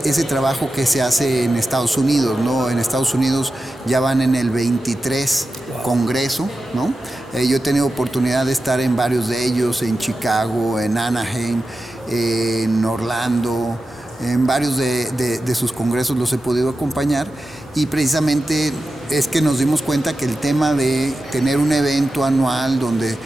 ese trabajo que se hace en Estados Unidos, ¿no? En Estados Unidos ya van en el 23 Congreso, ¿no? Yo he tenido oportunidad de estar en varios de ellos, en Chicago, en Anaheim, en Orlando, en varios de, sus congresos los he podido acompañar y precisamente es que nos dimos cuenta que el tema de tener un evento anual donde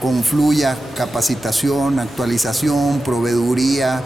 confluya capacitación, actualización, proveeduría,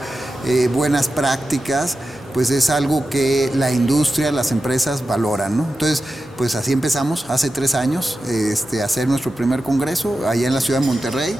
eh, buenas prácticas, pues es algo que la industria, las empresas valoran, ¿no? Entonces, pues así empezamos hace tres años este, a hacer nuestro primer congreso allá en la ciudad de Monterrey.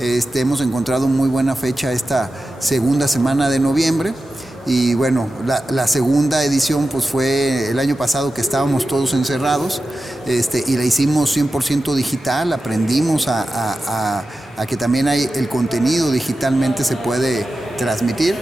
Este, hemos encontrado muy buena fecha esta segunda semana de noviembre. Y bueno, la, segunda edición pues fue el año pasado que estábamos todos encerrados este, y la hicimos 100% digital, aprendimos a, que también hay, el contenido digitalmente se puede transmitir.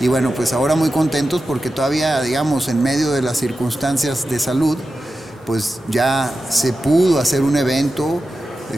Y bueno, pues ahora muy contentos porque todavía, digamos, en medio de las circunstancias de salud, pues ya se pudo hacer un evento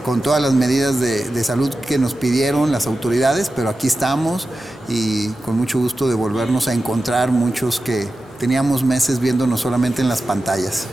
con todas las medidas de, salud que nos pidieron las autoridades, pero aquí estamos y con mucho gusto de volvernos a encontrar muchos que teníamos meses viéndonos solamente en las pantallas.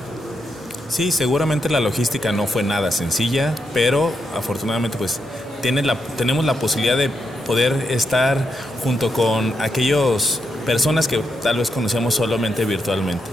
Sí, seguramente la logística no fue nada sencilla, pero afortunadamente pues tiene la, tenemos la posibilidad de poder estar junto con aquellas personas que tal vez conocíamos solamente virtualmente.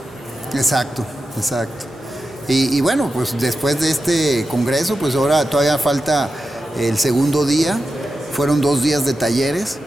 Exacto, exacto. Y, bueno, pues después de este congreso, pues ahora todavía falta el segundo día. Fueron dos días de talleres.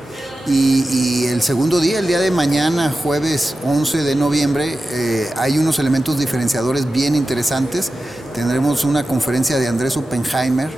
Y, el segundo día, el día de mañana, jueves 11 de noviembre, eh, hay unos elementos diferenciadores bien interesantes. Tendremos una conferencia de Andrés Oppenheimer,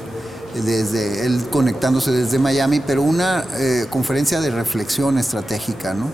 desde él conectándose desde Miami, pero una eh, conferencia de reflexión estratégica, ¿no?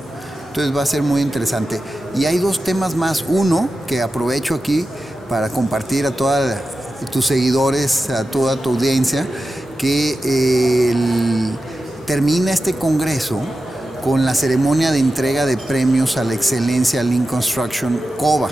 Entonces va a ser muy interesante. Y hay dos temas más. Uno, que aprovecho aquí, para compartir a todos tus seguidores, a toda tu audiencia, que termina este congreso con la ceremonia de entrega de premios a la excelencia Lean Construction COBA.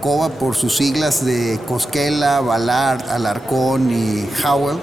COBA por sus siglas de Cosquela, Ballard, Alarcón y Howell,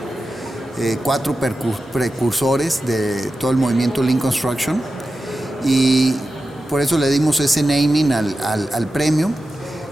eh, cuatro precursores de todo el movimiento Lean Construction. Y por eso le dimos ese naming al premio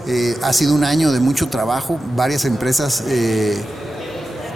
eh, ha sido un año de mucho trabajo, varias empresas eh,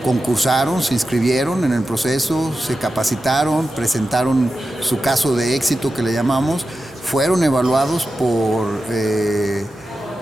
concursaron, se inscribieron en el proceso, se capacitaron, presentaron su caso de éxito que le llamamos, fueron evaluados por eh,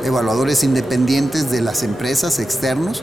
evaluadores independientes de las empresas externos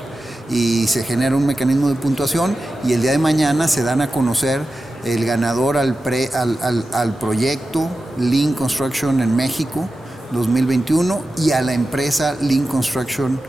y se genera un mecanismo de puntuación y el día de mañana se dan a conocer el ganador al, al, al proyecto Lean Construction en México, 2021 y a la empresa Lean Construction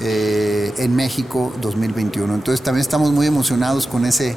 eh, en México 2021. Entonces también estamos muy emocionados con ese,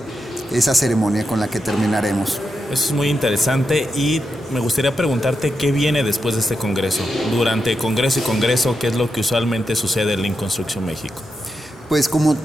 esa ceremonia con la que terminaremos. Eso es muy interesante y me gustaría preguntarte qué viene después de este congreso. Durante congreso y congreso, ¿qué es lo que usualmente sucede en Lean Construction México? Pues como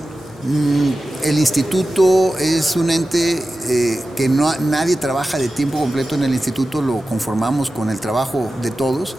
el instituto es un ente eh, que no, nadie trabaja de tiempo completo en el instituto, lo conformamos con el trabajo de todos.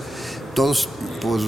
Todos pues,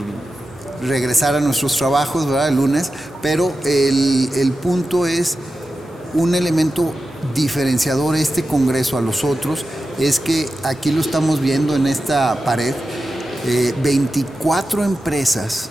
regresar a nuestros trabajos el lunes, pero el, punto es un elemento diferenciador este Congreso a los otros, es que aquí lo estamos viendo en esta pared, 24 eh, empresas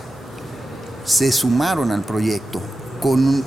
se sumaron al proyecto con,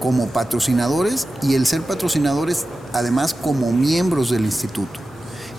como patrocinadores y el ser patrocinadores además como miembros del instituto.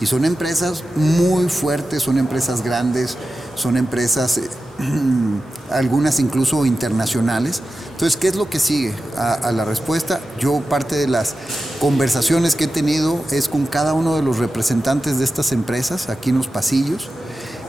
Y son empresas muy fuertes, son empresas grandes, son empresas, eh, algunas incluso internacionales. Entonces, ¿qué es lo que sigue a, la respuesta? Yo parte de las conversaciones que he tenido es con cada uno de los representantes de estas empresas aquí en los pasillos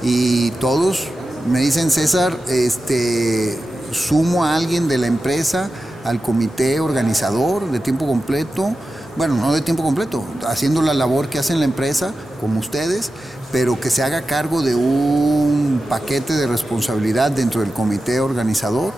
y todos me dicen, César, este, sumo a alguien de la empresa al comité organizador de tiempo completo, bueno, no de tiempo completo, haciendo la labor que hace la empresa, como ustedes, pero que se haga cargo de un paquete de responsabilidad dentro del comité organizador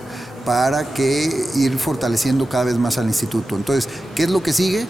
para que ir fortaleciendo cada vez más al instituto. Entonces, ¿qué es lo que sigue?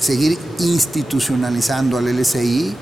Seguir institucionalizando al LSI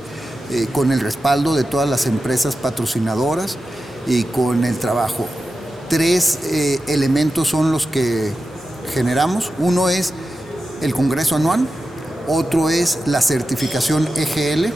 eh, con el respaldo de todas las empresas patrocinadoras y con el trabajo. Tres eh, elementos son los que generamos. Uno es el Congreso Anual, otro es la certificación EGL,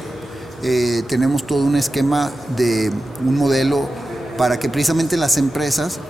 eh, tenemos todo un esquema de un modelo para que precisamente las empresas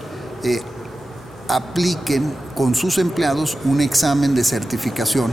eh, apliquen con sus empleados un examen de certificación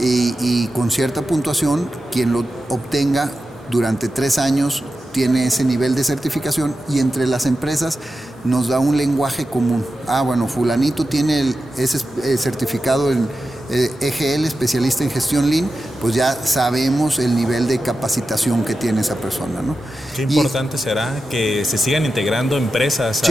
y, con cierta puntuación quien lo obtenga durante tres años tiene ese nivel de certificación y entre las empresas nos da un lenguaje común. Ah, bueno, fulanito tiene el, ese eh, certificado en EGL, especialista en gestión Lean, pues ya sabemos el nivel de capacitación que tiene esa persona. ¿no? Qué importante será que se sigan integrando empresas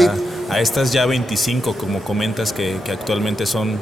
a, estas ya 25, como comentas, que, que actualmente son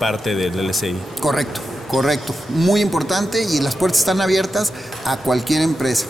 parte del LSI. Correcto, correcto. Muy importante y las puertas están abiertas a cualquier empresa.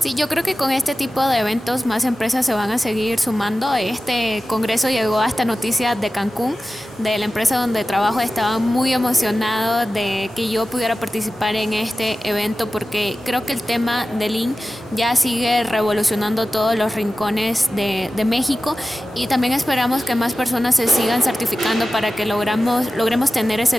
Sí, yo creo que con este tipo de eventos más empresas se van a seguir sumando. Este congreso llegó a esta noticia de Cancún, de la empresa donde trabajo. Estaba muy emocionado de que yo pudiera participar en este evento porque creo que el tema de Lean ya sigue revolucionando todos los rincones de, de México y también esperamos que más personas se sigan certificando para que logramos, logremos tener ese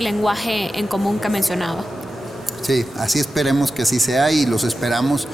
lenguaje en común que mencionaba. Sí, así esperemos que así sea y los esperamos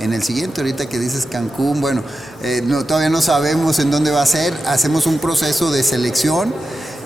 en el siguiente. Ahorita que dices Cancún, bueno, eh, no, todavía no sabemos en dónde va a ser. Hacemos un proceso de selección,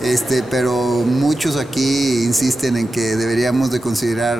este, pero muchos aquí insisten en que deberíamos de considerar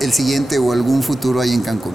el siguiente o algún futuro ahí en Cancún.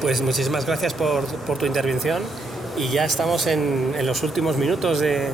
Pues muchísimas gracias por, por tu intervención y ya estamos en, en los últimos minutos de,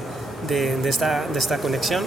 de, de, esta, de esta conexión.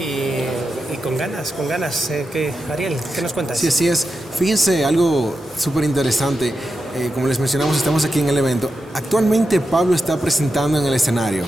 Y, y, con ganas, con ganas. Eh, ¿qué, Ariel, ¿qué nos cuentas? Sí, así es. Fíjense algo súper interesante. Eh, como les mencionamos, estamos aquí en el evento. Actualmente Pablo está presentando en el escenario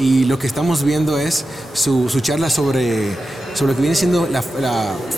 y lo que estamos viendo es su, charla sobre, sobre lo que viene siendo la,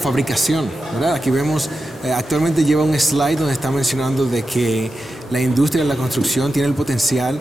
fabricación. ¿verdad? Aquí vemos, eh, actualmente lleva un slide donde está mencionando de que la industria de la construcción tiene el potencial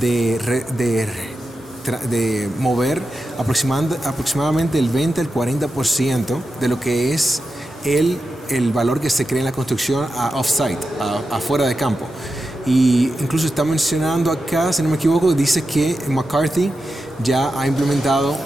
de, de de mover aproximadamente el 20 al 40% de lo que es el, el valor que se crea en la construcción a off-site, afuera de campo. Y incluso está mencionando acá, si no me equivoco, dice que McCarthy ya ha implementado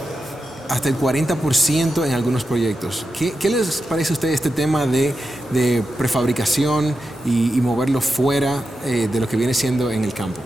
hasta el 40% en algunos proyectos. ¿Qué, ¿Qué, les parece a ustedes este tema de, de prefabricación y, y, moverlo fuera eh, de lo que viene siendo en el campo?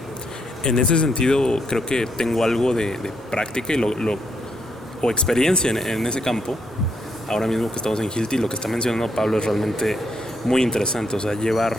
En ese sentido, creo que tengo algo de, de práctica y lo, lo, o experiencia en, en, ese campo. Ahora mismo que estamos en Hilti, lo que está mencionando Pablo es realmente muy interesante. O sea, llevar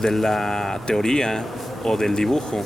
de la teoría o del dibujo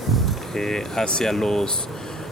eh, hacia los,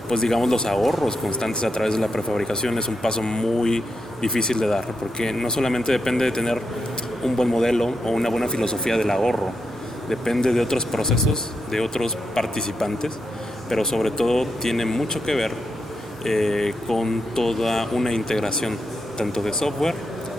pues digamos, los ahorros constantes a través de la prefabricación es un paso muy difícil de dar, porque no solamente depende de tener un buen modelo o una buena filosofía del ahorro, depende de otros procesos, de otros participantes, pero sobre todo tiene mucho que ver eh, con toda una integración, tanto de software,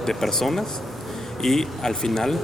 de personas y al final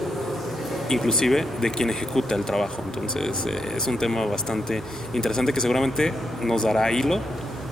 inclusive de quien ejecuta el trabajo. Entonces eh, es un tema bastante interesante que seguramente nos dará hilo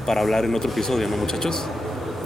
para hablar en otro episodio, ¿no muchachos?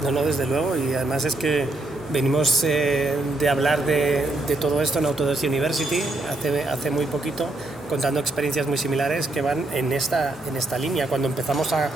No, no, desde luego, y además es que venimos eh, de hablar de, de, todo esto en Autodesk University hace, hace muy poquito, contando experiencias muy similares que van en esta, en esta línea. Cuando empezamos a,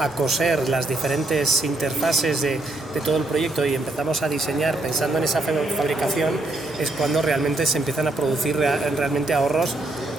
a coser las diferentes interfaces de, de, todo el proyecto y empezamos a diseñar pensando en esa fabricación, es cuando realmente se empiezan a producir real, realmente ahorros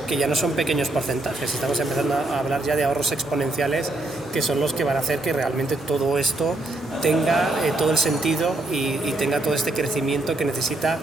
que ya no son pequeños porcentajes, estamos empezando a hablar ya de ahorros exponenciales que son los que van a hacer que realmente todo esto tenga eh, todo el sentido y, y tenga todo este crecimiento que necesita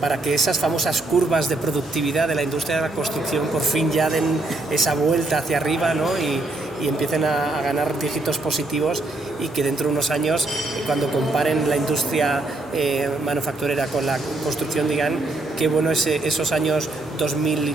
para que esas famosas curvas de productividad de la industria de la construcción por fin ya den esa vuelta hacia arriba ¿no? y, y empiecen a, a, ganar dígitos positivos y que dentro de unos años, cuando comparen la industria eh, manufacturera con la construcción, digan qué bueno es esos años 2000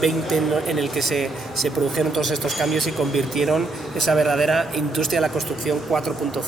20 en el que se, se, produjeron todos estos cambios y convirtieron esa verdadera industria de la construcción 4.0.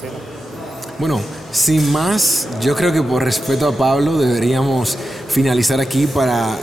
Bueno, sin más, yo creo que por respeto a Pablo deberíamos finalizar aquí para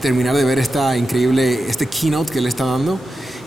terminar de ver esta increíble, este keynote que le está dando.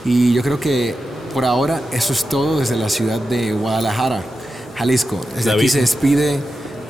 Y yo creo que por ahora eso es todo desde la ciudad de Guadalajara, Jalisco. Desde David. aquí se despide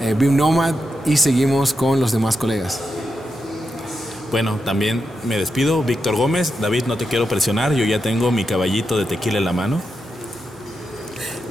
eh, BIM Nomad y seguimos con los demás colegas. Bueno, también me despido. Víctor Gómez. David, no te quiero presionar. Yo ya tengo mi caballito de tequila en la mano.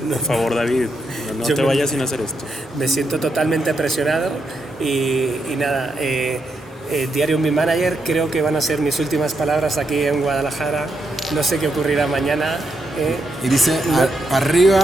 No, Por favor, David, no te me, vayas sin hacer esto. Me siento totalmente presionado y, y nada, eh, eh, Diario Mi Manager creo que van a ser mis últimas palabras aquí en Guadalajara. No sé qué ocurrirá mañana. Eh. Y dice, a, arriba,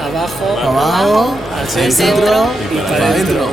abajo, abajo, al centro, centro y, para adentro.